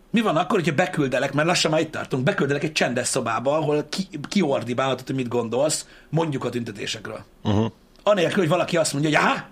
Mi van akkor, hogyha beküldelek, mert lassan már itt tartunk, beküldelek egy csendes szobába, ahol ki, kiordibálhatod, hogy mit gondolsz, mondjuk a tüntetésekről. uh-huh. Anélkül, hogy valaki azt mondja, hogy aha,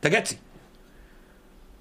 te geci.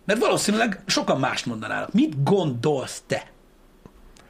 Mert valószínűleg sokan mást mondanának. Mit gondolsz te?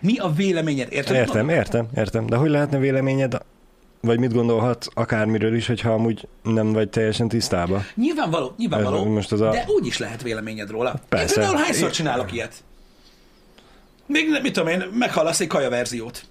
Mi a véleményed? Érted? Értem, értem, értem. De hogy lehetne véleményed, vagy mit gondolhat akármiről is, hogyha amúgy nem vagy teljesen tisztában? Nyilvánvaló, nyilvánvaló, Ez most az a- de úgy is lehet véleményed róla. Persze. Én például hányszor csinálok ilyet? Még nem, mit tudom én, meghallasz egy kaja verziót.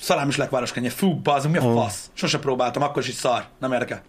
Szalámis lekvároskenye, fú, bazd, mi a fasz? Sose próbáltam, akkor is így szar, nem érdekel.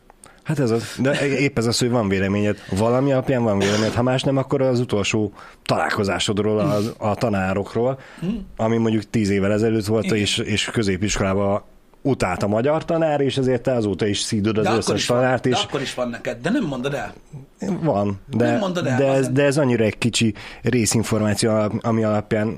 Hát ez az, de épp ez az, hogy van véleményed. Valami alapján van véleményed, ha más nem, akkor az utolsó találkozásodról, az, a tanárokról, ami mondjuk tíz évvel ezelőtt volt, Igen. és, és középiskolában utált a magyar tanár, és ezért te azóta is szídod az De összes van, tanárt, de és akkor is van neked, de nem mondod el. van. De, Nem mondod el, de, ez, de ez annyira egy kicsi részinformáció, ami alapján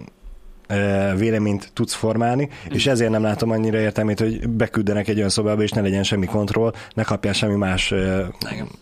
véleményt tudsz formálni, és ezért nem látom annyira értelmét, hogy beküldenek egy olyan szobába, és ne legyen semmi kontroll, ne kapjál semmi más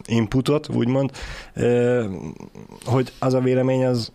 inputot, úgymond, hogy az a vélemény, az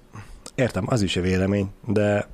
értem, az is egy vélemény, de,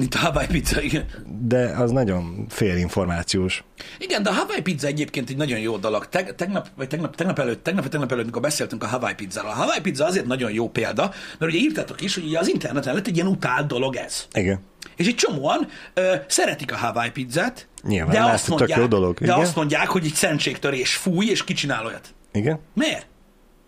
Mint a Hawaii pizza, igen. de az nagyon félinformációs. Igen, de a Hawaii pizza egyébként egy nagyon jó dolog. Teg, tegnap, vagy tegnap, tegnap előtt, tegnap, vagy tegnap előtt, amikor beszéltünk a Hawaii pizzáról. A Hawaii pizza azért nagyon jó példa, mert ugye írtátok is, hogy ugye az interneten lett egy ilyen utált dolog ez. Igen. És egy csomóan ö, szeretik a Hawaii pizzát, Nyilván, de, azt mondják, jó dolog, de igen. azt mondják, hogy egy szentségtörés fúj, és kicsinál olyat. Igen? Miért?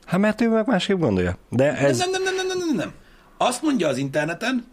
Hát mert ő meg másképp gondolja. De ez... Nem, nem, nem, nem, nem, nem, nem. Azt mondja az interneten,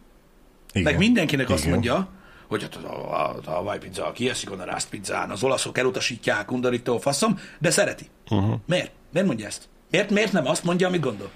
Igen. meg mindenkinek azt Igen. mondja, hogy hát a, a, a Hawaii pizza, kieszik onnan a Rust pizzán, az olaszok elutasítják, undorító faszom, de szereti. Uh-huh. Miért? Miért mondja ezt? Miért, miért nem azt mondja, amit gondol?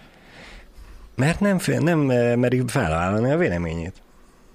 Mert nem, fél, nem eh, merik felvállalni a véleményét.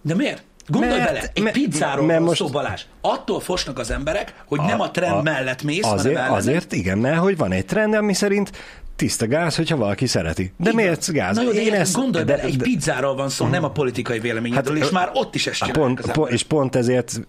De miért? Gondolj Mert- bele, egy mert- pizzáról mert most- szó, Balázs. Attól fosnak az emberek, hogy nem a trend a- mellett mész, Azért, hanem ellene. azért igen, mert hogy van egy trend, ami szerint tiszta gáz, hogyha valaki szereti. De Igen. miért gáz? Na jó, de Én ezt gondolj de- bele, egy de- pizzáról van szó, nem a politikai véleményedről, Hát, és már ott is ezt pont, emberek. és pont ezért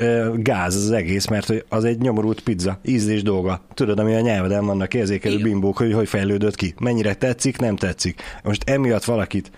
gáz az egész, mert hogy az egy nyomorult pizza, ízlés dolga. Tudod, ami a nyelveden vannak érzékelő Igen. bimbók, hogy hogy fejlődött ki. Mennyire tetszik, nem tetszik. Most emiatt valakit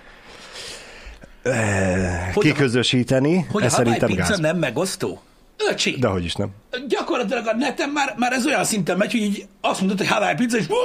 Hogy kiközösíteni, Hogy ez szerintem pizza gáz. nem megosztó? Öcsi, De hogy is nem. gyakorlatilag a neten már, már ez olyan szinten megy, hogy így azt mondod, hogy Hawaii pizza, és "Hú,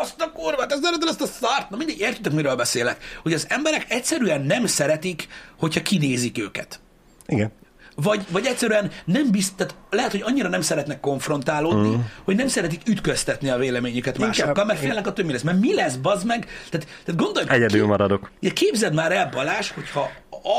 azt a kurvát, ez szereted azt a szart. Na mindegy, értitek, miről beszélek. Hogy az emberek egyszerűen nem szeretik, hogyha kinézik őket. Igen. Vagy, vagy egyszerűen nem bizt, tehát lehet, hogy annyira nem szeretnek konfrontálódni, Mm. hogy nem szeretik ütköztetni a véleményüket másokkal, mert félnek hogy mi lesz. Mert mi lesz, bazd meg? Tehát, tehát gondolj, Egyedül ki- maradok. Képzeld már el, Balázs, hogyha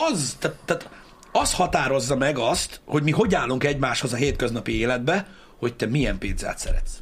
az, tehát, tehát az határozza meg azt, hogy mi hogy állunk egymáshoz a hétköznapi életbe, hogy te milyen pizzát szeretsz.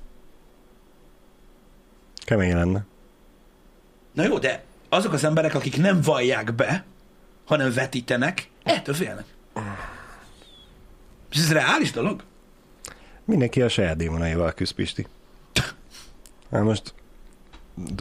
Kemény lenne. Na jó, de azok az emberek, akik nem vallják be, hanem vetítenek, ettől félnek. És ez reális dolog? Mindenki a saját démonaival küzd, Pisti. Na most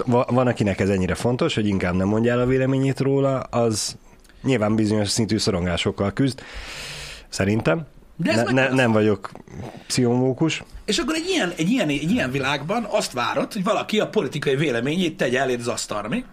va- van, akinek ez ennyire fontos, hogy inkább nem mondja el a véleményét róla, az nyilván bizonyos szintű szorongásokkal küzd. Szerintem. De ez Ne, ne, nem vagyok pszichomókus. És akkor egy ilyen, egy, ilyen, egy ilyen világban azt várod, hogy valaki a politikai véleményét tegye eléd az asztalra, mi?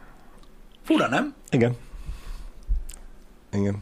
Fura, nem? Igen. Igen.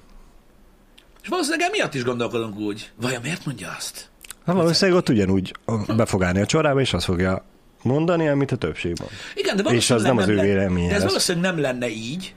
És valószínűleg emiatt is gondolkodunk úgy. Vajon miért mondja azt? Hát valószínűleg ott ugyanúgy be fog állni a csorába, és azt fogja mondani, amit a többség mond. Igen, de És az valószínűleg nem az ő véleménye De ez lesz. valószínűleg nem lenne így,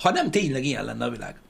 ha nem tényleg ilyen lenne a világ.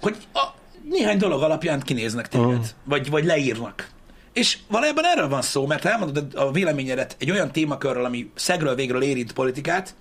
Hogy a, néhány dolog alapján kinéznek téged, Mhm. vagy, vagy leírnak. És valójában erről van szó, mert ha elmondod a véleményedet egy olyan témakörről, ami szegről végről érint politikát,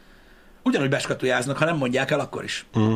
ugyanúgy beskatujáznak, ha nem mondják el, akkor is. Mhm.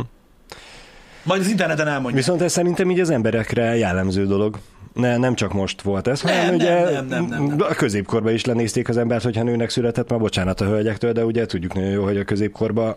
Majd az interneten elmondják. Viszont ez szerintem így az emberekre jellemző dolog. Ne, nem csak most volt ez, Nem, hanem nem, ugye nem, nem, nem, nem. a középkorban is lenézték az embert, hogyha nőnek született, már bocsánat a hölgyektől, de ugye tudjuk nagyon jó, hogy a középkorban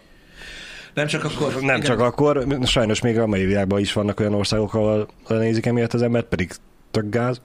Nem csak akkor. nem igen. csak akkor, sajnos még a mai világban is vannak olyan országok, ahol lenézik emiatt az embert, pedig tök gáz.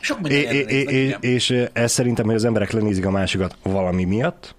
Sok É, é, é, és ez szerintem, hogy az emberek lenézik a másikat valami miatt,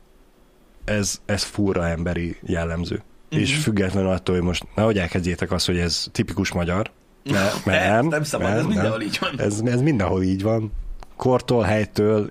ez, ez furra emberi jellemző. Uh-huh. És függetlenül attól, hogy most nehogy elkezdjétek azt, hogy ez tipikus magyar, mert, mert nem, nem szabad, mert ez mindenhol így van. Ez, ez mindenhol így van. Kortól, helytől,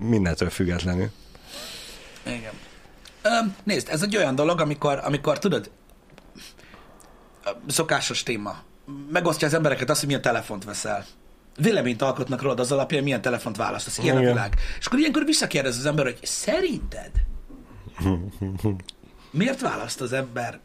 mindentől függetlenül. Igen. Öm, nézd, ez egy olyan dolog, amikor, amikor tudod, szokásos téma. Megosztja az embereket azt, hogy milyen telefont veszel. Véleményt alkotnak rólad az alapján, milyen telefont választasz. Ilyen a Igen. világ. És akkor ilyenkor visszakérdez az ember, hogy szerinted miért választ az ember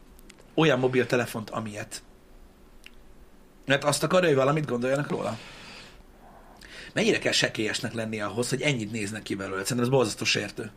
olyan mobiltelefont, amilyet? Mert azt akarja, hogy valamit gondoljanak róla? Mennyire kell sekélyesnek lenni ahhoz, hogy ennyit néznek ki belőle? Szerintem ez borzasztó sértő.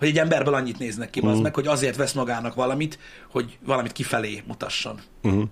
Hogy egy emberből annyit néznek ki, mm. meg, hogy azért vesz magának valamit, hogy valamit kifelé mutasson. Uh-huh.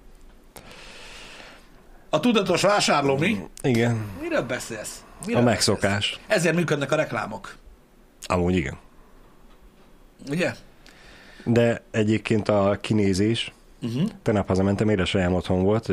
A tudatos vásárló mi? Igen, Miről beszélsz? Miről a beszélsz? megszokás. Ezért működnek a reklámok. Amúgy igen. Ugye? De egyébként a kinézés, Uh-huh. Tegnap hazamentem, édesanyám otthon volt,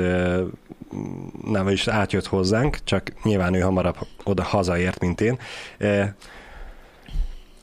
nem is átjött hozzánk, csak nyilván ő hamarabb oda hazaért, mint én.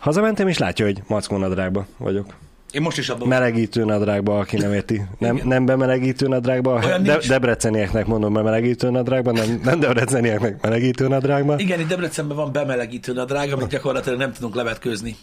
Hazamentem, és látja, hogy mackó nadrágba vagyok. Én most is abban Melegítő nadrágba, aki nem érti. Nem, Igen. nem bemelegítő nadrágba, de, debrecenieknek mondom bemelegítő nadrágba, nem, nem debrecenieknek melegítő nadrágba. Igen, itt Debrecenben van bemelegítő nadrág, amit gyakorlatilag nem tudunk levetkőzni.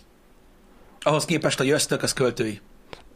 Ahhoz képest a jösztök, az költői.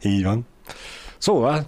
Így van. Szóval,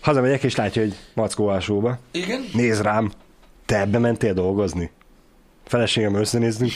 hazamegyek, és látja, hogy mackó alsóba. Igen? Nézd rám, te ebbe mentél dolgozni? Feleségem összenézünk,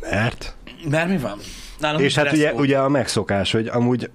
mert? Mert mi van? Nálunk És hát ugye, ugye a megszokás, hogy amúgy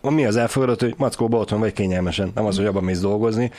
mi az elfogadott, hogy mackóba otthon vagy kényelmesen, nem az, hogy abban mész dolgozni,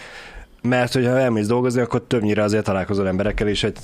mert hogyha elmész dolgozni, akkor többnyire azért találkozol emberekkel, és egy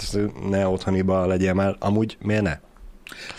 ne otthoniba legyél már. Amúgy miért ne?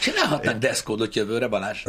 Csinálhatnánk deszkódot jövőre, Balázs.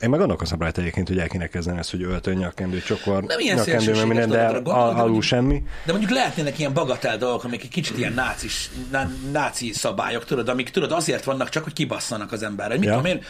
Én meg gondolkozom rajta egyébként, hogy el kéne kezdeni ezt, hogy öltön, nyakkendő, csokor, Nem ilyen nyakkendő, szélsőséges minden, de de alul semmi. De mondjuk lehetnének ilyen bagatel dolgok, amik egy kicsit ilyen nácis, ná, náci szabályok, tudod, amik tudod azért vannak csak, hogy kibasszanak az emberre. Mit Ja. tudom én,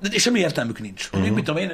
de és semmi értelmük nincs. Uh-huh. Mit tudom én,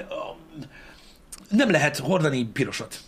nem lehet hordani pirosat.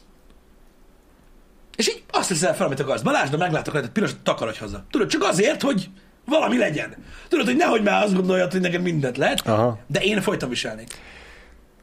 És így azt hiszel fel, amit akarsz. Balázsra meglátok rajta pirosat, takarodj haza. Tudod, csak azért, hogy valami legyen. Tudod, hogy nehogy már azt gondoljad, hogy neked mindent lehet, Aha. de én folyton viselnék.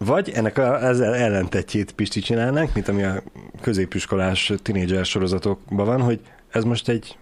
Vagy ennek a, ezzel ellentetjét Pisti csinálnánk, mint ami a középiskolás tinédzser sorozatokban van, hogy ez most egy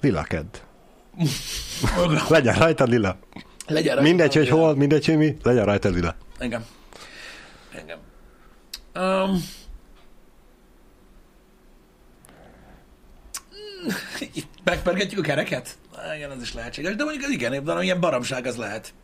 lila kedd. Legyen rajta lila. Legyen rajta Mindegy, hogy valami. hol, mindegy, hogy mi, legyen rajta lila. Engem. Engem. Um, itt megpergetjük a kereket? Igen, az is lehetséges, de mondjuk az igen, de ilyen baromság az lehet.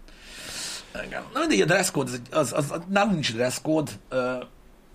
Igen. Na mindegy, a dress code, az, az, az, az nálunk nincs dress code,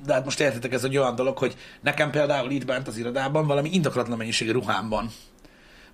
de hát most értitek, ez egy olyan dolog, hogy nekem például itt bent az irodában valami indokolatlan mennyiségű ruhám van.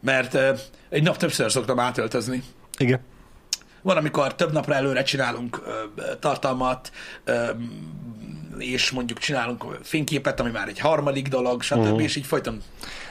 Mert egy nap többször szoktam átöltözni. Igen. Van, amikor több napra előre csinálunk tartalmat, és mondjuk csinálunk fényképet, ami már egy harmadik dolog, stb. Uh-huh. És így folyton.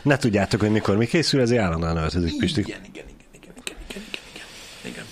Ne tudjátok, hogy mikor mi készül, ezért állandóan öltözik Pisti. Igen, igen, igen, igen, igen, igen, igen,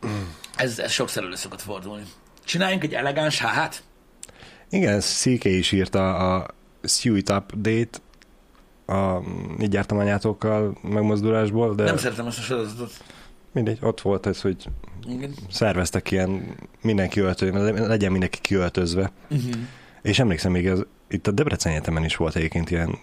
igen. Ez, ez sokszor elő szokott fordulni. Csináljunk egy elegáns hát? Igen, CK is írta a Sew It Up Date a így jártam anyátokkal megmozdulásból, de Nem szeretem ezt a sorozatot. mindegy, ott volt ez, hogy Igen. szerveztek ilyen mindenki öltözve, legyen mindenki kiöltözve. Uh-huh. És emlékszem még, ez, itt a Debrecen Egyetemen is volt egyébként ilyen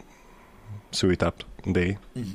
It Up Day. Uh-huh.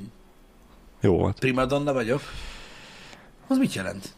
Jó volt. Primadonna vagyok. Az mit jelent?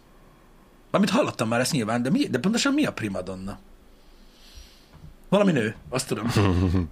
Amit hallottam már ezt nyilván, de, mi, de pontosan mi a primadonna? Valami nő, azt tudom.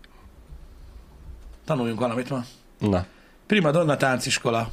Tanuljunk valamit ma. Na, Primadonna tánciskola.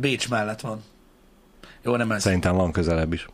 Bécs mellett van. Jó, nem ez. szerintem van közelebb is.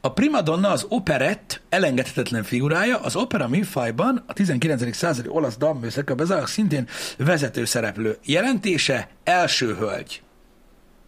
A primadonna az operett elengedhetetlen figurája, az opera műfajban a 19. századi olasz dalműszak a bezárók szintén vezető szereplő. Jelentése első hölgy.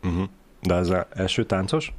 Uh-huh. De az az első táncos?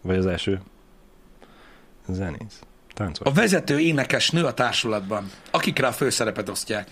Vagy az első zenész? Táncos. A vezető énekes nő a társulatban, akikre a főszerepet osztják.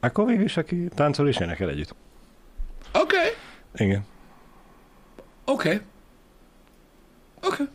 Akkor végül is, aki táncol és énekel együtt. Oké, okay. Igen. oké. Okay. Oké. Okay.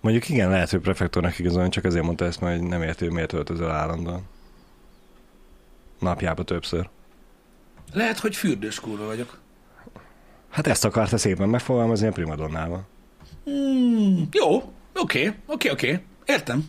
Mondjuk igen, lehet, hogy prefektornak igazolni, csak azért mondta ezt, mert hogy nem érti, hogy miért öltözöl állandóan. Napjába többször. Lehet, hogy fürdős kurva vagyok. Hát ezt akarta szépen megfogalmazni a primadonnával. Mm, jó, oké, oké, oké. Értem.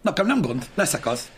Nekem nem gond, leszek az.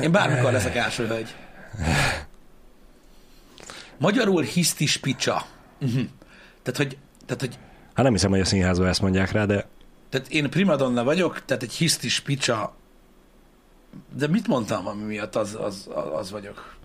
Én bármikor leszek első hölgy. Magyarul hisztis picsa. Uh-huh. Tehát, hogy, tehát, hogy Hát nem hiszem, hogy a színházban ezt mondják rá, de tehát én primadonna vagyok, tehát egy hisztis picsa. De mit mondtam, ami miatt az, az, az vagyok?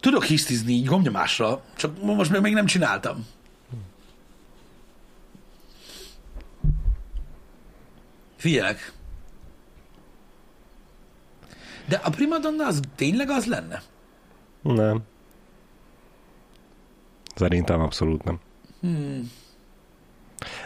Tudok hisztizni így gomnyomásra, csak most még, még nem csináltam. Figyelek. De a primadonna az tényleg az lenne? nem. Szerintem abszolút nem. Hmm.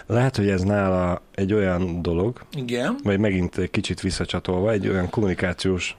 Lehet, hogy ez nála egy olyan dolog, Igen. vagy megint egy kicsit visszacsatolva, egy olyan kommunikációs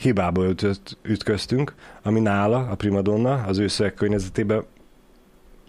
hibába ütött, ütköztünk, ami nála, a primadonna, az ő szövegkörnyezetében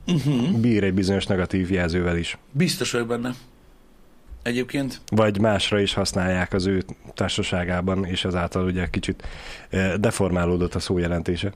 Uh-huh. bír egy bizonyos negatív jelzővel is. Biztos vagyok benne. Egyébként. Vagy másra is használják az ő társaságában, és ezáltal ugye kicsit eh, deformálódott a szó jelentése.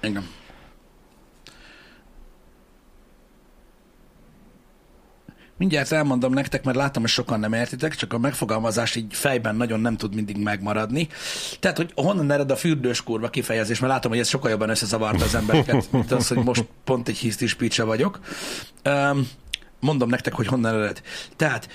Engem. Mindjárt elmondom nektek, mert látom, hogy sokan nem értitek, csak a megfogalmazás így fejben nagyon nem tud mindig megmaradni. Tehát, hogy honnan ered a fürdős kurva kifejezés, mert látom, hogy ez sokkal jobban összezavarta az embereket, mint az, hogy most pont egy hisztis picsa vagyok. Um, mondom nektek, hogy honnan ered. Tehát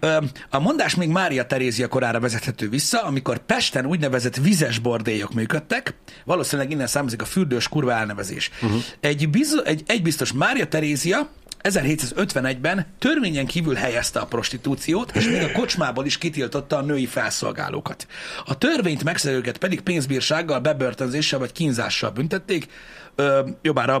a mondás még Mária Terézia korára vezethető vissza, amikor Pesten úgynevezett vizes bordélyok működtek, valószínűleg innen származik a fürdős kurva elnevezés. Uh-huh. Egy, biz- egy, egy biztos Mária Terézia 1751-ben törvényen kívül helyezte a prostitúciót, és még a kocsmából is kitiltotta a női felszolgálókat. A törvényt megszerőket pedig pénzbírsággal, bebörtönzéssel vagy kínzással büntették, ö, jobbára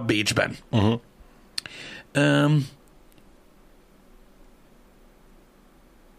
Bécsben. Uh-huh. Öm,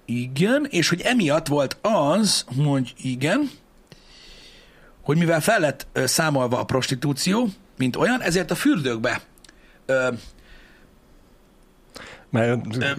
igen, és hogy emiatt volt az, hogy igen, hogy mivel fel lett ö, számolva a prostitúció, mint olyan, ezért a fürdőkbe ö,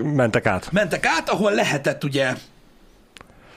mentek át. mentek át, ahol lehetett ugye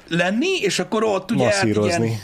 lenni, és akkor ott ugye... Masszírozni. Igen,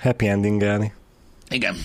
Happy endingelni. igen.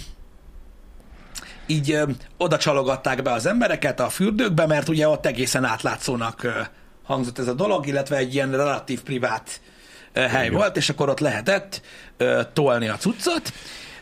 Így ö, oda csalogatták be az embereket a fürdőkbe, mert ugye ott egészen átlátszónak ö, hangzott ez a dolog, illetve egy ilyen relatív privát ö, hely Igen. volt, és akkor ott lehetett ö, tolni a cuccot.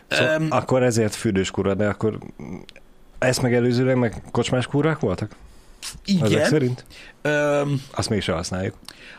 Szóval Öm, akkor ezért fürdős kura, de akkor ezt megelőzőleg meg kocsmás kurák voltak? Ezek igen. szerint? Öm, Azt mégse használjuk.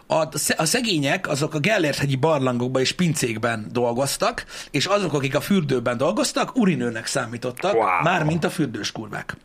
A, a szegények azok a Gellért-hegyi barlangokban és pincékben dolgoztak, és azok, akik a fürdőben dolgoztak, urinőnek számítottak, Wow. mármint a fürdős kurvák.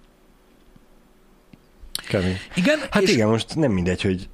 Kemény. Igen, Hát és igen, most nem mindegy, hogy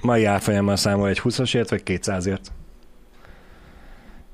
mai árfolyammal számol egy 20-asért, vagy 200-ért.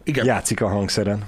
igen, Játszik a hangszeren.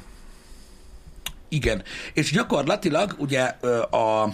igen. És gyakorlatilag ugye a,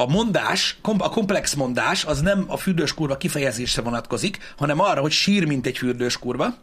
a mondás, a komplex mondás az nem a fürdős kurva kifejezésre vonatkozik, hanem arra, hogy sír, mint egy fürdős kurva,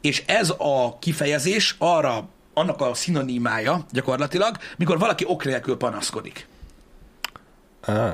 és ez a kifejezés arra, annak a szinonimája gyakorlatilag, mikor valaki ok nélkül panaszkodik. Ah.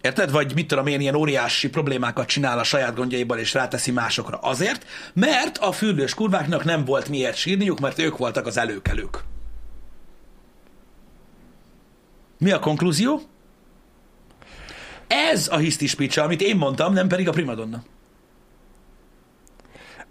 Érted? Vagy mit tudom én, ilyen óriási problémákat csinál a saját gondjaiból, és ráteszi másokra. Azért, mert a fürdős kurváknak nem volt miért sírniuk, mert ők voltak az előkelők. Mi a konklúzió? Ez a hiszti speech amit én mondtam, nem pedig a primadonna.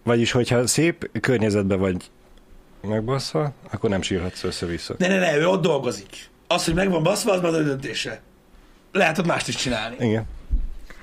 Vagyis, hogyha szép környezetben vagy megbaszva, akkor nem sírhatsz össze-vissza. Ne, ne, ne, ő ott dolgozik. Az, hogy meg van baszva, az már ő döntése. Lehet ott mást is csinálni. Igen.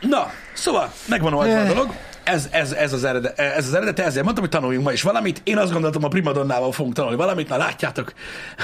Na, szóval megvan oldva a dolog. Ez, ez, ez, az eredet, ez az eredet, ezért mondtam, hogy tanuljunk ma is valamit. Én azt gondoltam, a primadonnával fogunk tanulni valamit, na látjátok.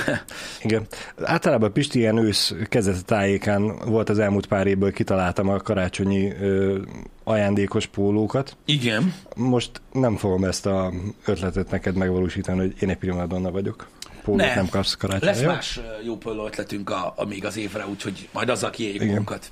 Igen. Általában Pisti ilyen ősz kezdete tájékán volt az elmúlt pár évből kitaláltam a karácsonyi ö, ajándékos pólókat. Igen. Most nem fogom ezt a ötletet neked megvalósítani, hogy én egy primadonna vagyok. Pólót nem, nem kapsz karácsonyra. Lesz jó? más jó póló ötletünk a, a, még az évre, úgyhogy majd azzal kiéljük Igen. magunkat.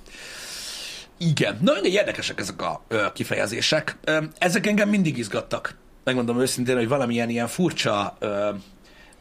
Igen. Na, mindegy, érdekesek ezek a ö, kifejezések. Ö, ezek engem mindig izgattak. Megmondom őszintén, hogy valamilyen ilyen furcsa ö,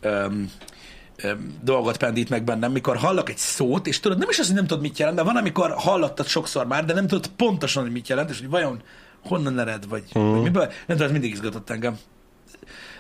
ö, ö, dolgot pendít meg bennem, mikor hallok egy szót, és tudod, nem is az, hogy nem tudod, mit jelent, de van, amikor hallottad sokszor már, de nem tudod pontosan, hogy mit jelent, és hogy vajon honnan ered, vagy, mm. vagy miből. Nem tudom, ez mindig izgatott engem.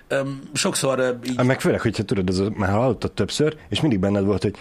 Ö, sokszor ö, így Meg főleg, hogyha tudod, az, már hallottad többször, és mindig benned volt, hogy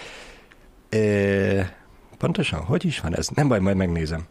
e, pontosan, hogy is van ez? Nem baj, majd megnézem.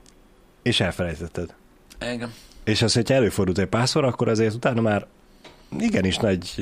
És elfelejtetted. engem. És az, hogyha előfordult egy párszor, akkor azért utána már igenis nagy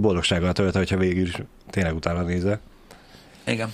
boldogsággal tölt, hogyha végül is tényleg utána nézel. Igen.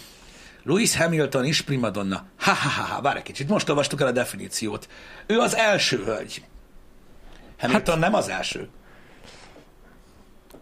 Louis Hamilton is primadonna. Ha, ha, ha, ha, várj egy kicsit, most olvastuk el a definíciót. Ő az első hölgy. Hamilton hát, nem az első.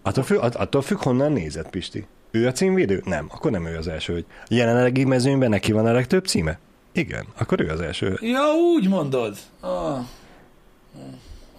Attól függ, att- attól függ, honnan nézed, Pisti. Ő a címvédő? Nem, akkor nem ő az első, hogy jelenlegi mezőnyben neki van a legtöbb címe? Igen, akkor ő az első. Ja, úgy mondod. Ah.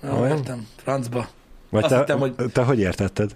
Jó, értem. Francba. Vagy Azt te, hittem, hogy- te hogy értetted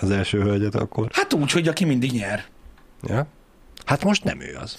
az első hölgyet akkor? Hát úgy, hogy aki mindig nyer. Ja? Hát most nem ő az.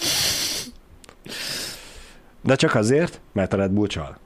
De csak azért, mert a Red Bull csal.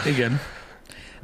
Igen.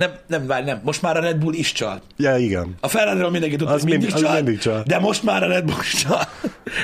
Nem, nem, várj, nem. Most már a Red Bull is csal. Ja, igen. A ferrari mindenki tudta, Az hogy mindig, csal, mindig csal. de most már a Red Bull is csal.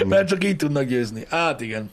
Mert csak így tudnak győzni. Hát igen.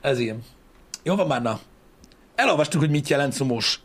Ez ilyen. Jó van már, na. Elolvastuk, hogy mit jelent szomós.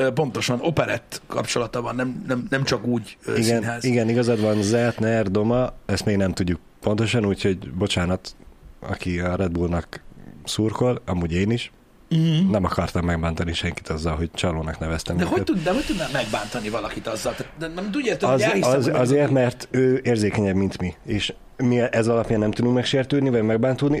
Pontosan, operett kapcsolata van, nem, nem, nem csak úgy Igen, színház. igen, igazad van, Zeltner, Doma, ezt még nem tudjuk pontosan, úgyhogy bocsánat, aki a Red Bullnak szurkol, amúgy én is, Mm-hmm. nem akartam megbántani senkit azzal, hogy csalónak neveztem De őket. hogy, tud, de hogy tudná megbántani valakit azzal? Tehát, de nem tudja, hogy az, elhiszem, az, hogy azért, mert ő érzékenyebb, mint mi, és mi ez alapján nem tudunk megsértődni, vagy megbántulni,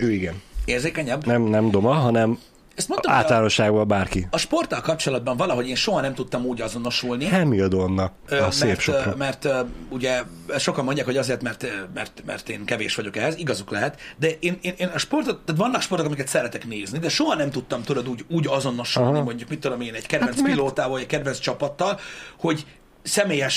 ő igen. Érzékenyebb? Nem, nem Doma, hanem ezt mondtam, Általánosságban bárki. a sporttal kapcsolatban valahogy én soha nem tudtam úgy azonosulni, Hamiltonna, a szép mert, sokra. ö, mert ugye sokan mondják, hogy azért, mert, mert, mert én kevés vagyok ehhez, igazuk lehet, de én, én, én a sportot, tehát vannak sportok, amiket szeretek nézni, de soha nem tudtam tudod úgy, úgy azonosulni, Aha. mondjuk mit tudom én, egy kedvenc Hát pilótával, vagy egy kedvenc csapattal, hogy személyes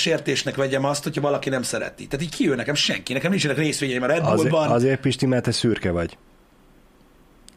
sértésnek vegyem azt, hogyha valaki nem szereti. Tehát így kijön nekem senki, nekem nincsenek részvényeim a Red Azért, Bullban. azért Pisti, mert te szürke vagy.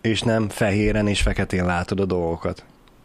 És nem fehéren és feketén látod a dolgokat.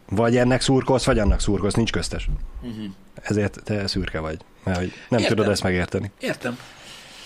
Vagy ennek szurkolsz, vagy annak szurkolsz, nincs köztes. Uh-huh. Ezért te szürke vagy. Mert hogy nem. Értem. tudod ezt megérteni. Értem.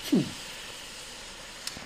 Hm.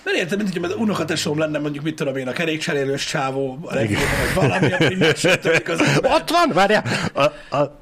Mert értem, mint hogy az unokatesóm lenne mondjuk, mit tudom én, a kerékcserélős csávó, a Bullban, vagy valami, megsértődik az ember. Ott van, várjál! A, a,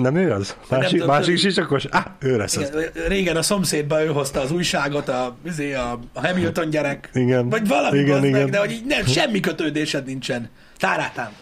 nem ő az? Másik, tudom, másik tudom. sisakos? Ah, ő lesz az. Igen, régen a szomszédba ő hozta az újságot, a, izé, a, a Hamilton gyerek. Igen. Vagy valami Igen, igen, meg, de hogy így nem, semmi kötődésed nincsen. Tárátám.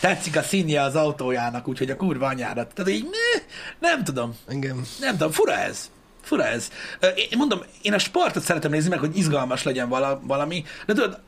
Tetszik a színje az autójának, úgyhogy a kurva anyárat. Tehát így, ne, nem tudom. Igen. Nem tudom, fura ez. Fura ez. Én mondom, én a sportot szeretem nézni meg, hogy izgalmas legyen vala, valami, de tudod,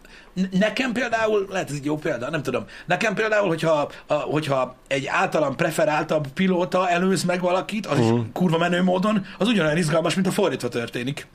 nekem például, lehet ez egy jó példa, nem tudom, nekem például, hogyha, a, hogyha egy általam preferáltabb pilóta előz meg valakit, az uh-huh. is kurva menő módon, az ugyanolyan izgalmas, mint a fordítva történik.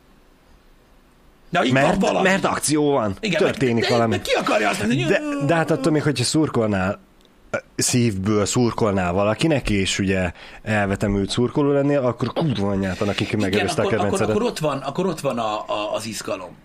Na, itt Mert, valami. mert akció van, Igen, történik de, valami. De, ki akarja azt mondani, De, de hát attól még, hogyha szurkolnál, szívből szurkolnál valakinek, és ugye elvetemült szurkoló lennél, akkor kurva anyját annak, aki megelőzte a akkor, akkor, kedvencedet. akkor, ott van, akkor ott van a, a, az izgalom.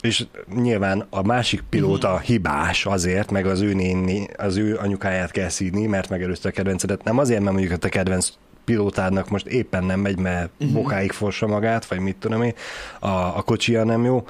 És nyilván a másik pilóta Mhm. hibás azért, meg az ő néni, az ő anyukáját kell szídni, mert megelőzte a kedvencedet. Nem azért, mert mondjuk a te kedvenc pilótádnak most éppen nem megy, mert uh-huh. bokáig fossa magát, vagy mit tudom én, a, a kocsia nem jó.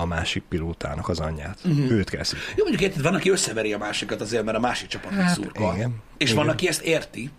A másik pilótának az anyját. Uh-huh. Őt kell szídni. Jó, mondjuk érted, van, aki összeveri a másikat azért, mert a másik csapatnak hát, szurkol. igen. És Igen. van, aki ezt érti.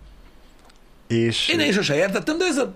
És, Én, én sose értettem, de ez a...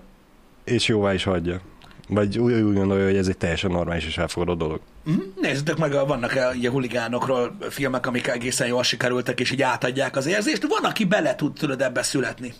és jóvá is hagyja. Vagy úgy, úgy gondolja, hogy ez egy teljesen normális és elfogadott dolog. Mhm. Nézzétek meg, vannak eh, ugye huligánokról filmek, amik egészen jól sikerültek, és így átadják az érzést. Van, aki bele tud, tudod, ebbe születni.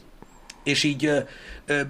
És így,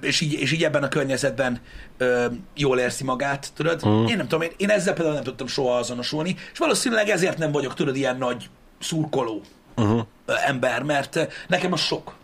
és így, és így ebben a környezetben jól érzi magát, tudod? Mm. Én nem tudom, én, én ezzel például nem tudtam soha azonosulni, és valószínűleg ezért nem vagyok, tudod, ilyen nagy szurkoló Uh-huh. ember, mert nekem az sok.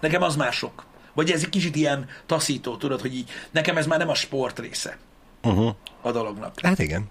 Nekem az már sok. Vagy ez egy kicsit ilyen taszító, tudod, hogy így nekem ez már nem a sport része Uh-huh. a dolognak. Hát igen.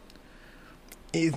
Én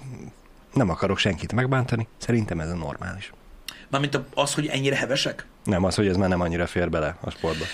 nem akarok senkit megbántani, szerintem ez a normális. Mármint az, hogy ennyire hevesek? Nem az, hogy ez már nem annyira fér bele a sportba.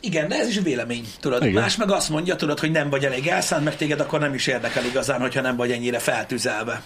Igen, de ez is vélemény, tudod. Igen. Más meg azt mondja, tudod, hogy nem vagy elég elszánt, meg téged akkor nem is érdekel igazán, hogyha nem vagy ennyire feltüzelve.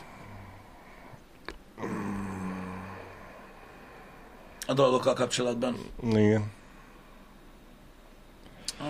A dolgokkal kapcsolatban. Igen.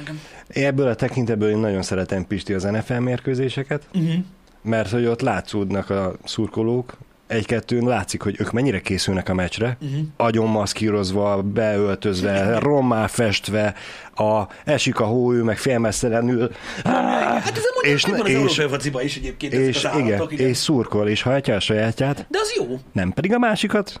Igen. Ebből a tekintetből én nagyon szeretem Pisti az NFL mérkőzéseket, Uh-huh. mert hogy ott látszódnak a szurkolók, egy-kettőn látszik, hogy ők mennyire készülnek a meccsre, Mhm. uh-huh. agyon maszkírozva, beöltözve, rommá festve, a, esik a hó, ő meg félmesztelenül. Hát ez amúgy És- és, az és- európai is egyébként És állatok, igen, igen. és szurkol, és hajtja a sajátját, De az jó. nem pedig a másikat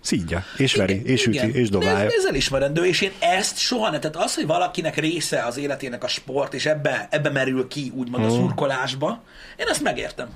szídja, és veri, Igen, és üti, igen. és De dobálja. ez, ez elismerendő, és én ezt soha nem, tehát az, hogy valakinek része az életének a sport, és ebbe, ebbe merül ki, úgymond Mhm. a szurkolásba, én azt megértem.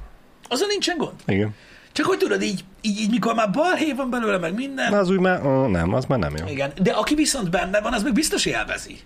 Azzal nincsen gond. Igen. Csak hogy tudod, így, így, így mikor már balhé van belőle, meg minden. Na az úgy már, ó, nem, az már nem jó. Igen, de aki viszont benne van, az meg biztos élvezi.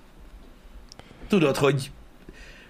Tudod, hogy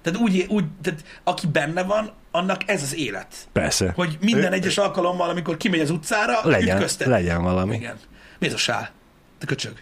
tehát úgy, úgy tehát aki benne van, annak ez az élet. Persze. Hogy minden Ő- egyes alkalommal, amikor kimegy az utcára, legyen, ütköztet. legyen valami. Igen. Mi ez a sál? Te köcsög.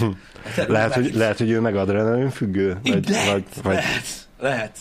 Lehet, hogy, lehet, hogy ő meg adrenalin függő? Így Vagy, lehet, vagy, vagy, lehet, lehet,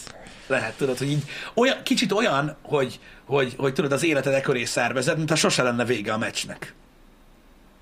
lehet, tudod, hogy így olyan, kicsit olyan, hogy, hogy, hogy tudod, az életed e köré szervezed, mint ha sose lenne vége a meccsnek.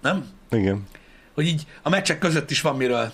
Nem? Igen. Hogy így a meccsek között is van miről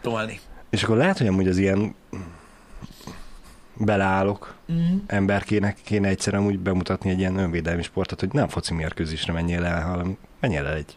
tolni. És akkor lehet, hogy amúgy az ilyen beleállok Mm. emberkének kéne egyszer amúgy bemutatni egy ilyen önvédelmi sportot, hogy nem foci mérkőzésre menjél el, hanem menjél el egy,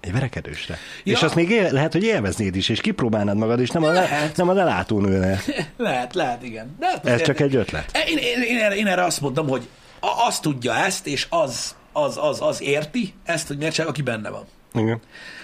egy verekedősre. Ja. És azt még él, lehet, hogy élveznéd is, és kipróbálnád magad, és nem a, le, nem a lelátónőnél. Lehet, lehet, igen. De hát Ez csak egy ötlet. Én, én, én, erre, én erre azt mondom, hogy a- az tudja ezt, és az, az, az, az érti ezt, hogy miért csak, aki benne van. Igen.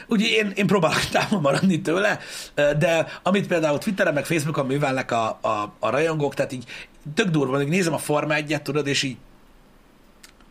Ugye én, én próbálok távol maradni tőle, de amit például Twitteren meg Facebookon művelnek a, a, a rajongók, tehát így tök durva, hogy nézem a Forma 1 tudod, és így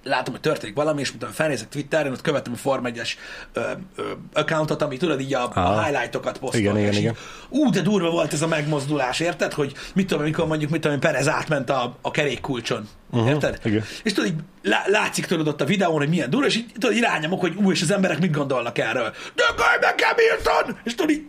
látom, hogy történik valami, és mint felnézek Twitteren, ott követem a Form 1-es ö, ö, accountot, ami tudod így a, a Aha. highlightokat posztol. Igen, igen, így, igen. Ú, de durva volt ez a megmozdulás, érted? Hogy mit tudom, amikor mondjuk, mit tudom, Perez átment a, a kerékkulcson. Uh-huh, érted? igen. És tudod, így lá, látszik tudod ott a videón, hogy milyen durva, és így tudod, irányomok, hogy ú, és az emberek mit gondolnak erről. Dögölj meg Hamilton! És tudod, így,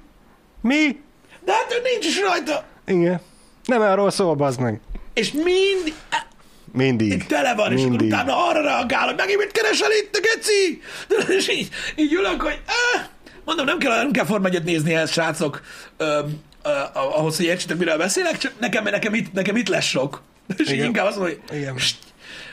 Mi? de hát ő nincs is rajta. Igen. Nem arról szól, bazd meg. És mind, Mindig. tele van, és akkor Mindig. utána arra reagál, hogy megint mit keresel itt, a geci? És így, így ülök, hogy eh, mondom, nem kell, nem kell Form 1 nézni ehhez, srácok, ö, ö, ahhoz, hogy értsétek, miről beszélek, csak nekem, nekem, itt, nekem itt lesz sok. És így Igen. inkább azt mondom, hogy Igen. "Sst,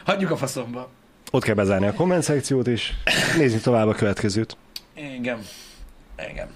hagyjuk a faszomba. Ott kell bezárni a komment szekciót, és nézni tovább a következőt. Igen. Igen.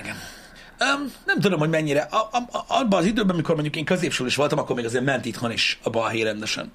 Igen. Um, nem tudom, hogy mennyire. A, a, a, abban az időben, amikor mondjuk én középsúl is voltam, akkor még azért ment itthon is a balhé rendesen.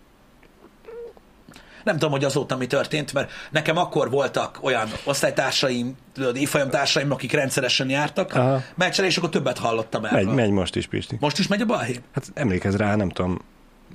Nem tudom, hogy azóta mi történt, mert nekem akkor voltak olyan osztálytársaim, évfolyamtársaim, akik rendszeresen jártak Aha. meccsre, és akkor többet hallottam erről. Megy, megy most is, Pisti. Most is megy a balhé? Hát emlékezz rá, nem tudom,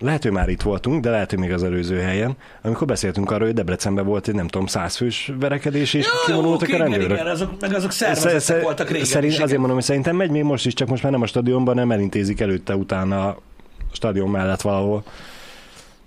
lehet, hogy már itt voltunk, de lehet, hogy még az előző helyen, amikor beszéltünk arról, hogy Debrecenben volt egy nem tudom, százfős verekedés, és kivonultak oké, a rendőrök. igen, azok, meg azok Szer- szervezetek szer- voltak régen. szerint, azért mondom, hogy szerintem megy még most is, csak most már nem a stadionban, nem elintézik előtte, utána a stadion mellett valahol.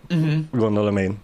Mhm. Gondolom én.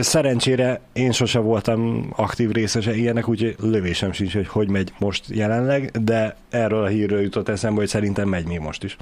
Szerencsére én sose voltam aktív részese ilyenek, úgyhogy lövésem sincs, hogy hogy megy most jelenleg, de erről a hírről jutott eszembe, hogy szerintem megy még most is.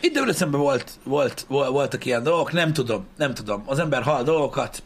Itt Debrecenben volt, volt, volt, voltak ilyen dolgok, nem tudom, nem tudom. Az ember hall dolgokat,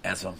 ez van.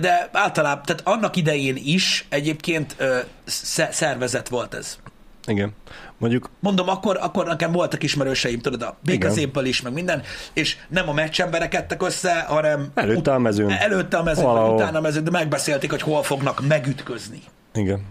De általában, tehát annak idején is egyébként ö, sze- szervezet volt ez. Igen. Mondjuk Mondom, akkor, akkor nekem voltak ismerőseim, tudod, a békazébből is, meg minden, és nem a meccsemberek ettek össze, hanem Előtte a mezőn. előtte a mezőn, Valahol. utána a mezőn, de megbeszélték, hogy hol fognak megütközni. Igen.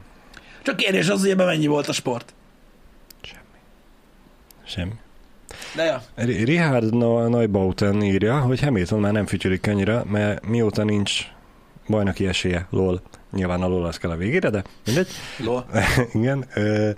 Csak kérdés az, hogy ebben mennyi volt a sport. Semmi. De ja. R- Richard Neubauten írja, hogy Hamilton már nem fütyülik annyira, mert mióta nincs bajnoki esélye, lol. Nyilván a lol az kell a végére, de mindegy. Lol. Igen. Ö,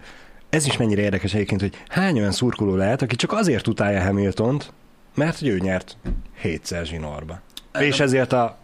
ez is mennyire érdekes egyébként, hogy hány olyan szurkoló lehet, aki csak azért utálja Hamiltont, mert hogy ő nyert hétszer zsinórba. Engem. És ezért a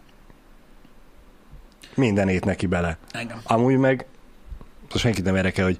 mindenét neki bele. Engem. Amúgy meg most senkit nem érdekel, hogy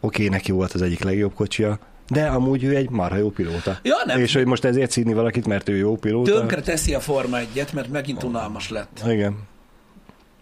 oké, okay, neki volt az egyik legjobb kocsia, de amúgy ő egy marha jó pilóta. Ja, nem. És hogy most ezért szídni valakit, mert ő jó pilóta. Tönkre teszi a Forma 1 mert megint unalmas lett. Igen,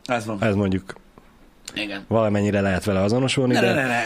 Ez van. ez mondjuk Igen. valamennyire lehet vele azonosulni, Ne, de ne, ne, ne.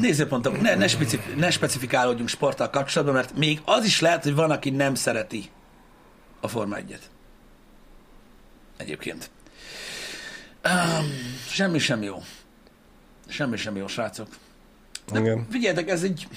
Nézőpontom, ne, ne, specif- ne specifikálódjunk sporttal kapcsolatban, mert még az is lehet, hogy van, aki nem szereti a Forma 1 Egyébként. Um, semmi sem jó. Semmi sem jó, srácok. De Igen. figyeljetek, ez egy...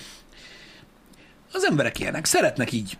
Az emberek ilyenek, szeretnek így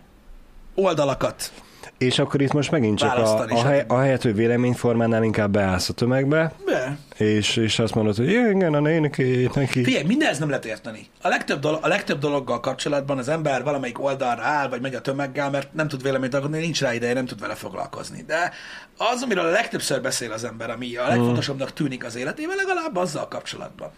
oldalakat. És akkor itt most megint csak a, Választani, a, hely, stb. a helyet, hogy véleményformánál inkább beállsz a tömegbe, De. és, és azt mondod, hogy igen, a néniki, neki. Figyelj, mindenhez nem lehet érteni. A legtöbb, dolog, a legtöbb dologgal kapcsolatban az ember valamelyik oldalra áll, vagy megy a tömeggel, mert nem tud véleményt alkotni, nincs rá ideje, nem tud vele foglalkozni. De az, amiről a legtöbbször beszél az ember, ami a legfontosabbnak tűnik az életében, legalább azzal kapcsolatban.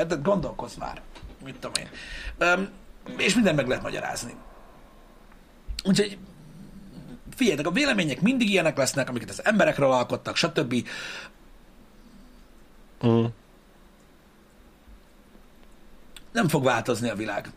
Érted? Gondolkozz már. Mit tudom én. Öm, és mindent meg lehet magyarázni. Úgyhogy figyeljetek, a vélemények mindig ilyenek lesznek, amiket az emberekről alkottak, stb. Mm. nem fog változni a világ.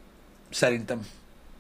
Szerintem.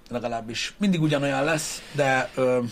Legalábbis. Mindig ugyanolyan lesz, de ö,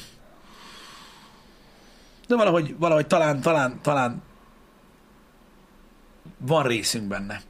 de valahogy, valahogy talán, talán, talán van részünk benne.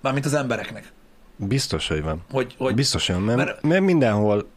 Mármint az embereknek. Biztos, hogy van. Hogy, hogy Biztos, hogy van, mert, mert- mert... mindenhol,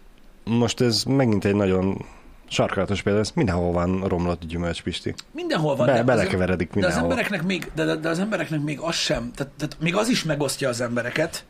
most ez megint egy nagyon sarkalatos példa, ez mindenhol van romlott gyümölcs, Pisti. mindenhol van. Be- de az- belekeveredik De az mindenhol. embereknek még, de, de, de az embereknek még az sem, tehát, tehát még az is megosztja az embereket,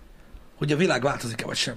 hogy a világ változik-e vagy sem.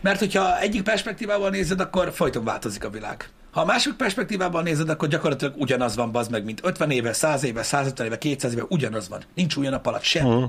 Mert hogyha egyik perspektívával nézed, akkor folyton változik a világ. Ha a másik perspektívával nézed, akkor gyakorlatilag ugyanaz van, bazd meg, mint 50 éve, 100 éve, 150 éve, 200 éve, ugyanaz van. Nincs új a nap alatt semmi. Mm.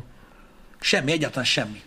Semmi, egyáltalán semmi.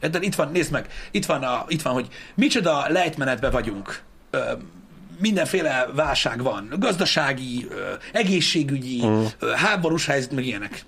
De itt van, nézd meg, itt van, a, itt van hogy micsoda lejtmenetben vagyunk. Ö, mindenféle válság van. Gazdasági, ö, egészségügyi, Mm. ö, háborús helyzet, meg ilyenek.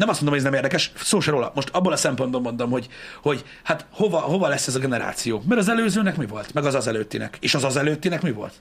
Nem azt mondom, hogy ez nem érdekes, szó se róla. Most abból a szempontból mondom, hogy, hogy hát hova, hova lesz ez a generáció? Mert az előzőnek mi volt? Meg az az előttinek. És az az előttinek mi volt?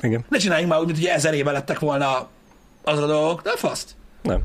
Igen. Ne csináljunk már úgy, mint hogy ezer éve lettek volna az a dolgok. De faszt. Nem.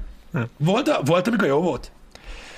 Volt, a- volt, amikor jó volt?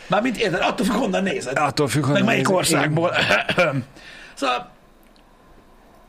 Mármint érted, attól függ, honnan nézed. Attól függ, Meg honnan melyik nézed. országból. szóval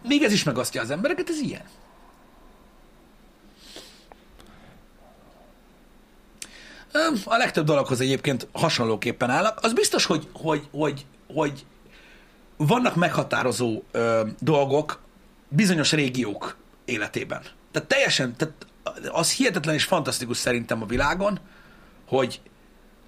még ez is megosztja az embereket, ez ilyen. A legtöbb dologhoz egyébként hasonlóképpen állnak. Az biztos, hogy, hogy, hogy, hogy vannak meghatározó ö, dolgok bizonyos régiók életében. Tehát teljesen, tehát az hihetetlen és fantasztikus szerintem a világon, hogy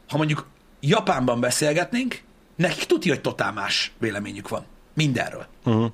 ha mondjuk Japánban beszélgetnénk, nekik tudja, hogy totál más véleményük van. Mindenről. Uh-huh.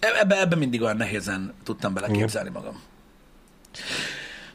Ebbe, ebbe mindig olyan nehézen tudtam beleképzelni magam.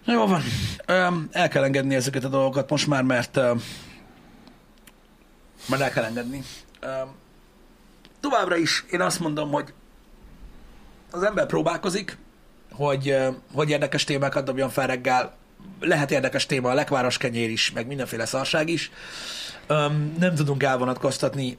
Na jó van. El kell engedni ezeket a dolgokat most már, mert már el kell engedni. Továbbra is én azt mondom, hogy az ember próbálkozik, hogy, hogy érdekes témákat dobjon fel reggel. Lehet érdekes téma a lekváros kenyér is, meg mindenféle szarság is. Nem tudunk elvonatkoztatni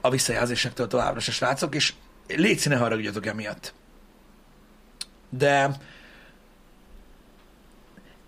a visszajelzésektől továbbra se, srácok, és légy színe haragudjatok emiatt. De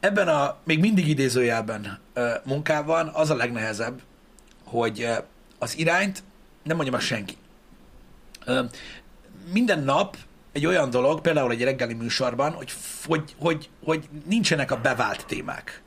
ebben a még mindig idézőjelben munkában az a legnehezebb, hogy az irányt nem mondja meg senki. Minden nap egy olyan dolog, például egy reggeli műsorban, hogy, hogy, hogy, hogy nincsenek a bevált témák.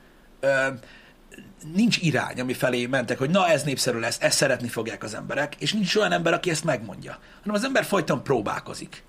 Nincs irány, ami felé mentek, hogy na ez népszerű lesz, ezt szeretni fogják az emberek, és nincs olyan ember, aki ezt megmondja, hanem az ember folyton próbálkozik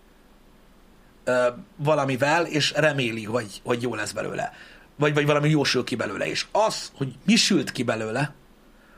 ö, valamivel, és reméli, hogy, hogy jó lesz belőle. Vagy, vagy valami jó sül ki belőle. És az, hogy mi sült ki belőle,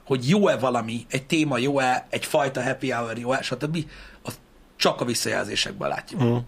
hogy jó-e valami, egy téma jó-e, egy fajta happy hour jó-e, stb., az csak a visszajelzésekben látjuk. Uh-huh.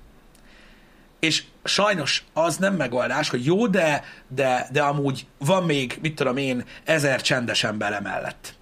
És sajnos az nem megoldás, hogy jó, de, de, de amúgy van még, mit tudom én, ezer csendes ember emellett.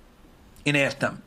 Én értem.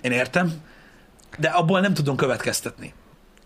Én értem, de abból nem tudunk következtetni.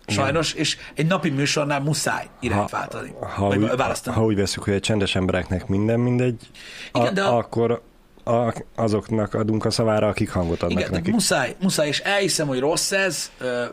Sajnos, és egy napi műsornál muszáj irányt váltani. ha, vagy úgy, választani. ha úgy veszük, hogy a csendes embereknek minden mindegy, Igen, a, de a- akkor a, azoknak adunk a szavára, akik hangot adnak Igen, nekik. muszáj, muszáj, és elhiszem, hogy rossz ez,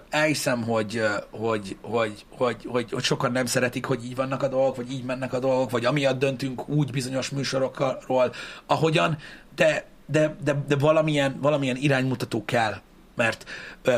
elhiszem, hogy, hogy, hogy, hogy, hogy, hogy sokan nem szeretik, hogy így vannak a dolgok, vagy így mennek a dolgok, vagy amiatt döntünk úgy bizonyos műsorokról, ahogyan, de, de, de, de valamilyen, valamilyen iránymutató kell, mert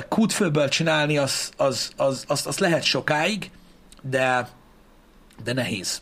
kútfőből csinálni az, az, az, az, az lehet sokáig, de, de nehéz.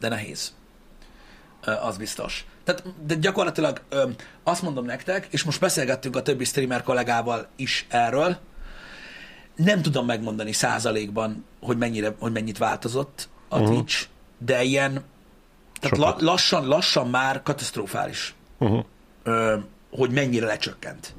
De nehéz. Az biztos. Tehát, de gyakorlatilag ö, azt mondom nektek, és most beszélgettünk a többi streamer kollégával is erről, nem tudom megmondani százalékban, hogy, mennyire, hogy mennyit változott a uh-huh. Twitch, de ilyen, tehát la, lassan, lassan már katasztrofális, Uh-huh. ö, hogy mennyire lecsökkent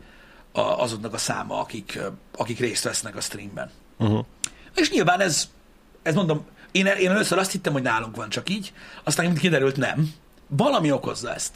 a, azoknak a száma, akik, akik részt vesznek a streamben. Uh-huh. És nyilván ez, ez mondom, én, én először azt hittem, hogy nálunk van csak így, aztán mint kiderült nem. Valami okozza ezt.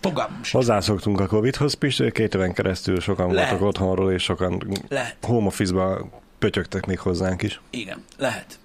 Fogalmam sincs. Hozzászoktunk a Covid-hoz, Pisti, két éven keresztül sokan Lehet. voltak otthonról, és sokan Lehet. home office-ba pötyögtek még hozzánk is. Igen, lehet.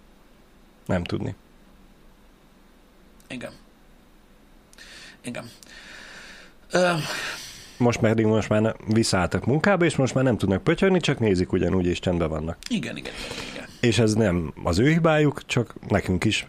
Nem tudni. Igen. Igen. Ö, Most pedig most már visszaálltak munkába, és most már nem tudnak pötyögni, csak nézik ugyanúgy, és csendben vannak. igen, igen, igen, igen. És ez nem az ő hibájuk, csak nekünk is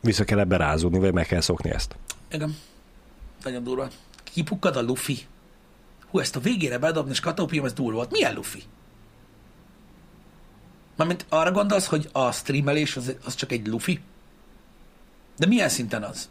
vissza kell ebbe rázódni, vagy meg kell szokni ezt. Igen. Nagyon durva. Kipukkad a lufi. Hú, ezt a végére bedobni, és katópium, ez durva volt. Milyen lufi? Mármint arra gondolsz, hogy a streamelés az, az csak egy lufi? De milyen szinten az?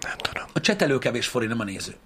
Nem tudom. A csetelő kevés fori, nem a néző.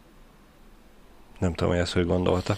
Nem tudom, hogy ezt hogy gondolta.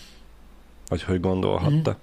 Vagy hogy gondolhatta. Mhm.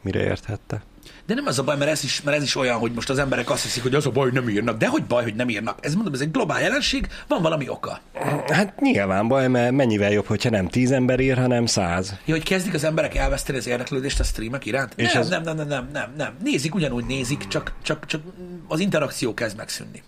Mire érthette. De nem az a baj, mert ez, is, mert ez is olyan, hogy most az emberek azt hiszik, hogy az a baj, hogy nem írnak. De hogy baj, hogy nem írnak? Ez mondom, ez egy globál jelenség, van valami oka. Hát nyilván baj, mert mennyivel jobb, hogyha nem tíz ember ír, hanem száz. Ja, hogy kezdik az emberek elveszteni az érdeklődést a streamek iránt? És nem, ez- nem, nem, nem, nem, nem, nem. Nézik, ugyanúgy nézik, csak, csak, csak az interakció kezd megszűnni.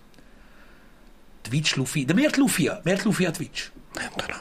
Twitch Luffy. De miért Luffy? Miért Luffy a Twitch? Nem tudom.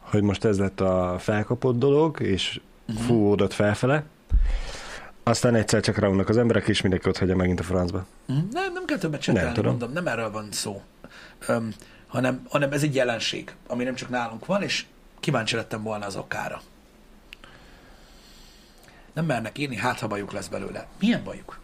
hogy most ez lett a felkapott dolog, és uh-huh. fúódott felfele, aztán egyszer csak ráunnak az emberek, és mindenki ott hagyja megint a francba. Uh-huh. Nem, nem kell többet csinálni, Nem tudom. mondom, nem erről van szó. Um, hanem, hanem ez egy jelenség, ami nem csak nálunk van, és kíváncsi lettem volna az okára. Nem mernek írni, hát ha bajuk lesz belőle. Milyen bajuk?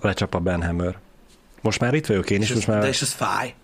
Lecsap a Ben Hammer. Most már itt vagyok én is, és most ez, már De és ez fáj.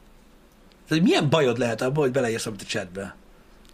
Tehát milyen bajod lehet abban, hogy beleírsz amit a chatbe?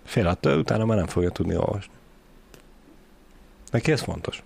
fél attól, utána már nem fogja tudni olvasni. Neki ez fontos.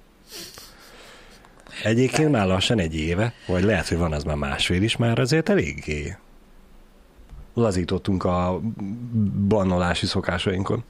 Egyébként már lassan egy éve, vagy lehet, hogy van az már másfél is, már azért eléggé lazítottunk a bannolási szokásainkon.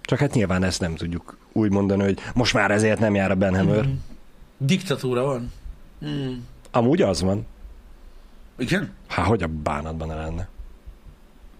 Csak hát nyilván ezt nem tudjuk úgy mondani, hogy most már ezért nem jár a Benhammer. Mm. Diktatúra van. Mm. Amúgy az van. Igen? Hát hogy a bánatban ne lenne?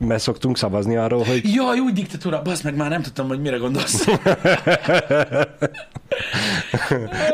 Mert szoktunk szavazni arról, hogy Jaj, úgy diktatúra. Basz meg már nem tudtam, hogy mire gondolsz.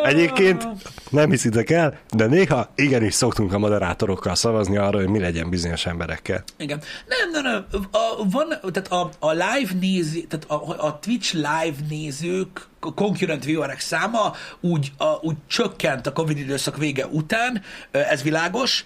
egyébként nem hiszitek el, de néha igenis szoktunk a moderátorokkal szavazni arról, hogy mi legyen bizonyos emberekkel. Igen. Nem, nem, nem. A, van, tehát a, a live néző, tehát a, a Twitch live nézők, concurrent viewerek száma úgy, a, úgy csökkent a Covid időszak vége után, ez világos,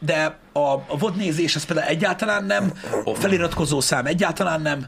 de a, a VOD nézés az például egyáltalán nem, a feliratkozó szám egyáltalán nem,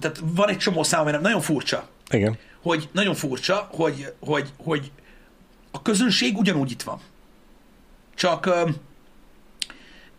tehát van egy csomó szám, ami nem nagyon furcsa, Igen. hogy nagyon furcsa, hogy, hogy, hogy a közönség ugyanúgy itt van. Csak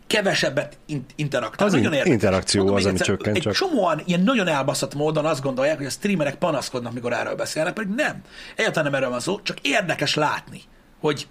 kevesebbet in- interaktál. Az Nagyon in- interakció Mondom az, ami egyszer, csökken Egy csak. csomóan ilyen nagyon elbaszott módon azt gondolják, hogy a streamerek panaszkodnak, mikor erről beszélnek, pedig nem. Egyáltalán nem erről van szó, csak érdekes látni, hogy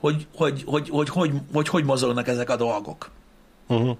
hogy hogy, hogy, hogy, hogy, hogy, hogy mozognak ezek a dolgok. Uh-huh.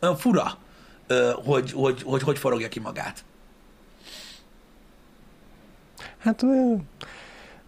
Olyan fura, hogy, hogy, hogy, hogy forogja ki magát. Hát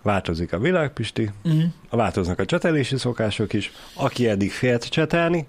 változik a világ, Pisti, Uh-huh. változnak a csetelési szokások is. Aki eddig félt csetelni,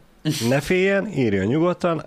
ne féljen, írjon nyugodtan,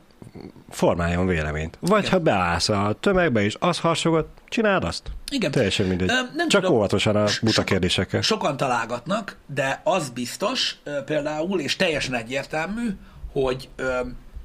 formáljon véleményt. Vagy Igen. ha beállsz a tömegbe és az harsogott, csináld azt. Igen. Teljesen mindegy. Ö, nem Csak tudom. óvatosan a So- buta sokan- kérdésekkel. Sokan találgatnak, de az biztos például, és teljesen egyértelmű, hogy ö,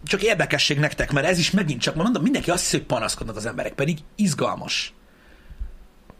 csak érdekesség nektek, mert ez is megint csak, mondom, mindenki azt hiszi, hogy panaszkodnak az emberek, pedig izgalmas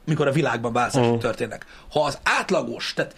mikor a világban változások Mhm. történnek. Ha az átlagos, tehát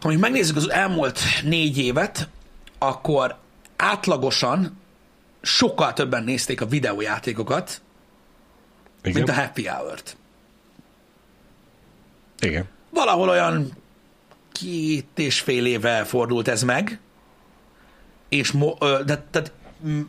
ha még megnézzük az elmúlt négy évet, akkor átlagosan sokkal többen nézték a videójátékokat, Igen. mint a happy hour-t. Igen. Valahol olyan két és fél éve fordult ez meg, és mo- de, tehát mm,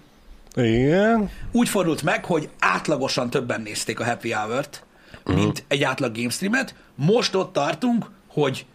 Igen. úgy fordult meg, hogy átlagosan többen nézték a Happy Hour-t, mint egy átlag game streamet. Most ott tartunk, hogy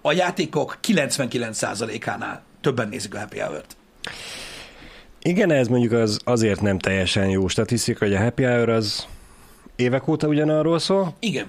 a játékok 99%-ánál többen nézik a Happy Hour-t. Igen, ez mondjuk az azért nem teljesen jó statisztika, hogy a happy hour az évek óta ugyanarról szól. Igen.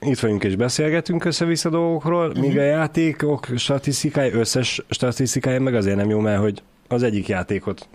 Itt vagyunk és beszélgetünk össze-vissza dolgokról, uh-huh. míg a játékok statisztikája, összes statisztikája meg azért nem jó, mert hogy az egyik játékot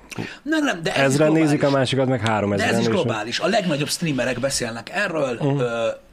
Nem, nem, de ez ezren globális. nézik, a másikat meg három De ez is globális. A legnagyobb streamerek beszélnek erről uh-huh.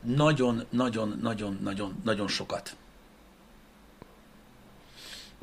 nagyon, nagyon, nagyon, nagyon, nagyon sokat.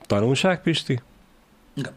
Tanulság, Pisti? Igen.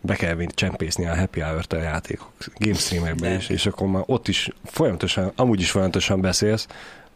Be kell vinni, csempészni a happy hour-t a játékok game streamekbe is, és akkor már ott is folyamatosan, amúgy is folyamatosan beszélsz,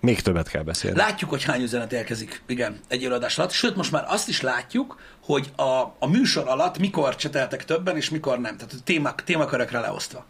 még többet kell beszélni. Látjuk, hogy hány üzenet érkezik, igen, egy előadás alatt. Sőt, most már azt is látjuk, hogy a, a műsor alatt mikor cseteltek többen, és mikor nem. Tehát a témák, témakörökre leosztva.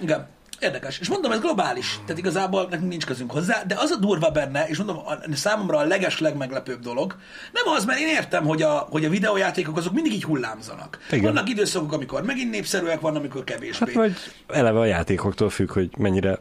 Igen, érdekes. És mondom, ez globális, tehát igazából nekünk nincs közünk hozzá, de az a durva benne, és mondom, a, számomra a leges legmeglepőbb dolog, nem az, mert én értem, hogy a, hogy a videójátékok azok mindig így hullámzanak. Igen. Vannak időszakok, amikor megint népszerűek, vannak, amikor kevésbé. Hát vagy eleve a játékoktól függ, hogy mennyire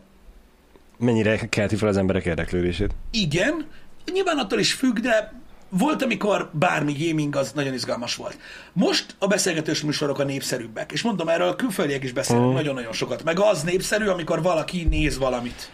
mennyire kelti fel az emberek érdeklődését. Igen, nyilván attól is függ, de volt, amikor bármi gaming az nagyon izgalmas volt. Most a beszélgetős műsorok a népszerűbbek, és mondom, erről a külföldiek is beszélnek Mhm. nagyon-nagyon sokat. Meg az népszerű, amikor valaki néz valamit.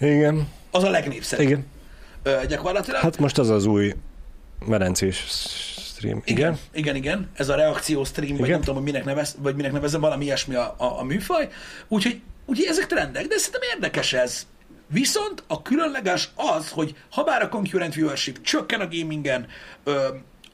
Igen, Az a legnépszerűbb. igen. Ö, gyakorlatilag. Hát most az az új merencés stream. Igen, igen, igen. Ez a reakció stream, vagy Igen. nem tudom, hogy minek, nevez, vagy minek nevezem, valami ilyesmi a, a, a műfaj. Úgyhogy, úgyhogy ezek trendek, de szerintem érdekes ez. Viszont a különleges az, hogy ha bár a concurrent viewership csökken a gamingen,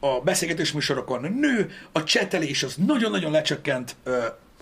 a beszélgetés műsorokon nő, a csetelés az nagyon-nagyon lecsökkent,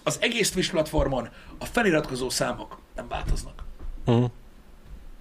az egész Twitch platformon a feliratkozó számok nem változnak. Uh-huh.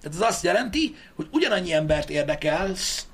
Tehát ez azt jelenti, hogy ugyanannyi embert érdekelsz,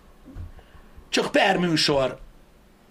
csak per műsor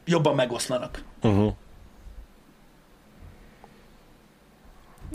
jobban megoszlanak. Uh-huh.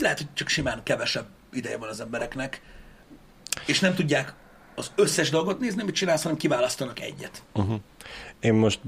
Lehet, hogy csak simán kevesebb ideje van az embereknek, és nem tudják az összes dolgot nézni, amit csinálsz, hanem kiválasztanak egyet. Uh-huh. Én most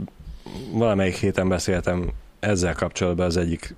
valamelyik héten beszéltem ezzel kapcsolatban az egyik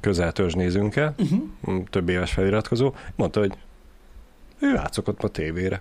közel törzsnézőnkkel, uh-huh. több éves feliratkozó, mondta, hogy ő átszokott ma tévére.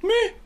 Mi?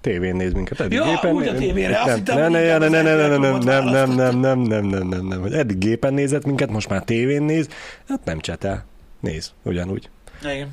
Tévén néz minket. Eddig Ja, gépen úgy a tévére, nem, nem, nem, nem, nem, nem, nem, nem, nem, nem, nem, nem, nem, nem, nem, hogy eddig gépen nézett minket, most már tévén néz, hát nem csetel. Néz, ugyanúgy. Igen.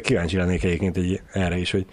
Kíváncsi lennék egyébként egy, erre is, hogy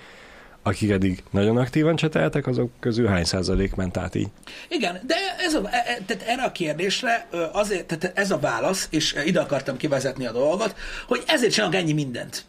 akik eddig nagyon aktívan cseteltek, azok közül hány százalék ment át így? Igen, de ez a, e- e- tehát erre a kérdésre azért, tehát ez a válasz, és ide akartam kivezetni a dolgot, hogy ezért csinálok ennyi mindent.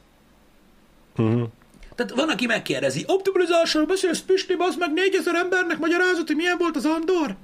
Uh-huh. Tehát van, aki megkérdezi, optimalizásról beszélsz, Pisti, az meg négyezer embernek magyarázat, hogy milyen volt az Andor?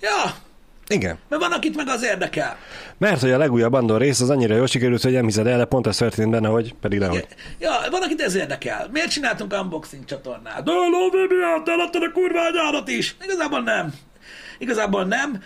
Ja, Igen. mert van, akit meg az érdekel. Mert hogy a legújabb Andor rész az annyira jól sikerült, hogy nem hiszed el, de pont ez történt benne, hogy pedig nehogy. Ja, van, akit ez érdekel. Miért csináltunk unboxing csatornát? De lóvédiát, eladtad a kurva anyádat is. Igazából nem. Igazából nem.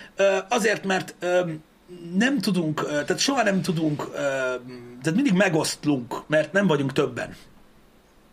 Azért, mert nem tudunk, tehát soha nem tudunk, tehát mindig megosztlunk, mert nem vagyunk többen.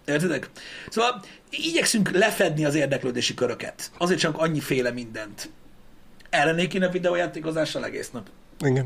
Értedek? Szóval igyekszünk lefedni az érdeklődési köröket. Azért csak annyiféle mindent. Ellenék én a videójátékozással egész nap. Igen.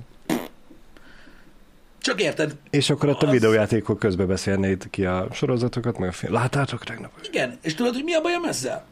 Csak érted? És akkor ott a Az- videójátékok közbe beszélnéd ki a sorozatokat, meg a film. Láttátok tegnap? Igen, és tudod, hogy mi a bajom ezzel?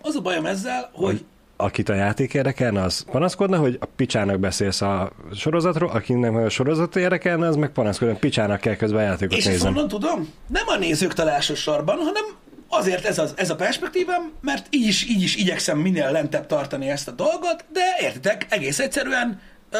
Az a bajom ezzel, hogy Akit a játék érdekelne, az panaszkodna, hogy a picsának beszélsz a sorozatról, akinek meg a sorozat érdekelne, az meg panaszkodna, picsának kell közben a játékot És nézni. honnan tudom? Nem a nézőktől elsősorban, hanem azért ez, az, ez a perspektívám, mert így is, így is igyekszem minél lentebb tartani ezt a dolgot, de értitek, egész egyszerűen ö,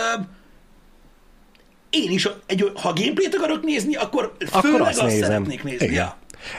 én is, egy, ha gameplayt akarok nézni, akkor, Akkor főleg azt azt, nézem. szeretnék nézni. Igen.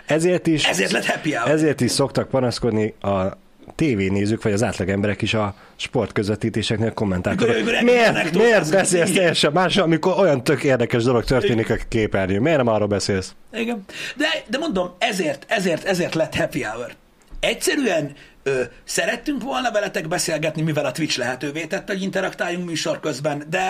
Ezért is, Ezért lett happy hour. ezért is szoktak panaszkodni a tévénézők, vagy az átlagemberek is a sportközvetítéseknél kommentátorok. Miért, miért beszélsz teljesen más, amikor olyan tök érdekes dolog történik a képernyőn? Miért nem arról beszélsz? Igen. De, de mondom, ezért, ezért, ezért lett happy hour. Egyszerűen ö, szerettünk volna veletek beszélgetni, mivel a Twitch lehetővé tette, hogy interaktáljunk műsor közben, de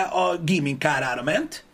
a gaming kárára ment,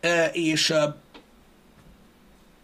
ö, és ö,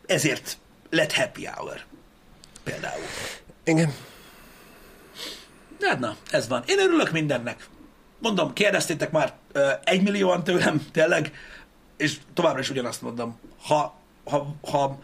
ezért lett happy hour. Például. Igen. Hát na, ez van. Én örülök mindennek. Mondom, kérdeztétek már ö, egy millióan tőlem, tényleg, és továbbra is ugyanazt mondom. Ha, ha, ha,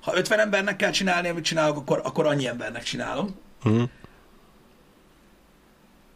ha 50 embernek kell csinálni, amit csinálok, akkor, akkor annyi embernek csinálom. Mhm.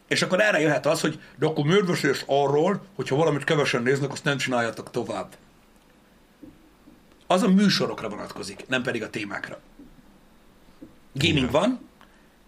És akkor erre jöhet az, hogy de akkor miért beszélsz arról, hogyha valamit kevesen néznek, azt nem csináljatok tovább. Az a műsorokra vonatkozik, nem pedig a témákra. Gaming van,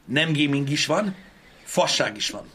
nem gaming is van, fasság is van,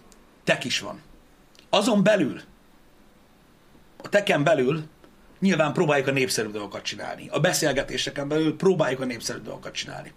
tek is van. Azon belül, a teken belül nyilván próbáljuk a népszerű dolgokat csinálni. A beszélgetéseken belül próbáljuk a népszerű dolgokat csinálni.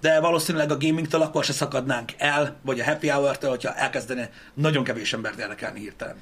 De valószínűleg a gamingtől akkor se szakadnánk el, vagy a happy hour-től, hogyha elkezdene nagyon kevés embert érdekelni hirtelen.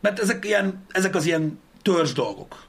Mert ezek, ilyen, ezek az ilyen törzs dolgok,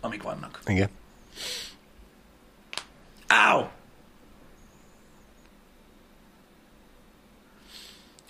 amik vannak. Igen. Áó!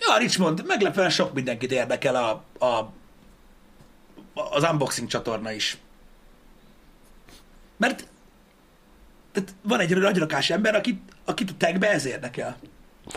Ja, Richmond, meglepően sok mindenkit érdekel a, a, az unboxing csatorna is. Mert tehát van egy nagy rakás ember, akit, akit a tagbe ez érdekel.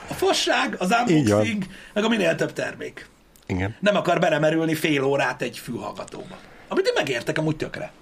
A fasság, az unboxing, meg a minél több termék. Igen. Nem akar belemerülni fél órát egy fülhallgatóba. Amit én megértek amúgy tökre.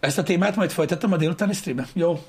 Ezt a témát majd folytatom a délutáni streamben? Jó.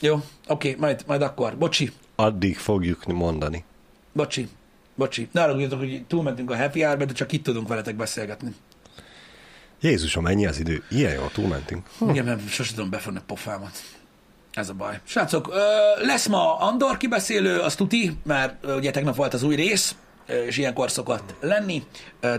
Jó, oké, majd, majd akkor. Bocsi, Addig fogjuk mondani. bocsi, bocsi. Ne arra hogy túlmentünk a happy hour de csak itt tudunk veletek beszélgetni. Jézusom, ennyi az idő. Ilyen jól túlmentünk. Igen, mert sosem tudom befogni a pofámat. Ez a baj. Srácok, ö, lesz ma Andor kibeszélő, az tuti, mert ö, ugye tegnap volt az új rész, és ilyenkor szokott lenni,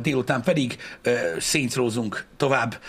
délután pedig ö, széntrózunk tovább,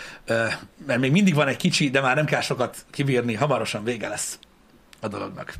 mert még mindig van egy kicsi, de már nem kell sokat kibírni, hamarosan vége lesz a dolognak.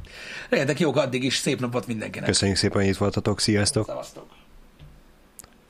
Legyetek jók addig is, szép napot mindenkinek. Köszönjük szépen, hogy itt voltatok, sziasztok! Szevasztok!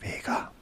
Véga.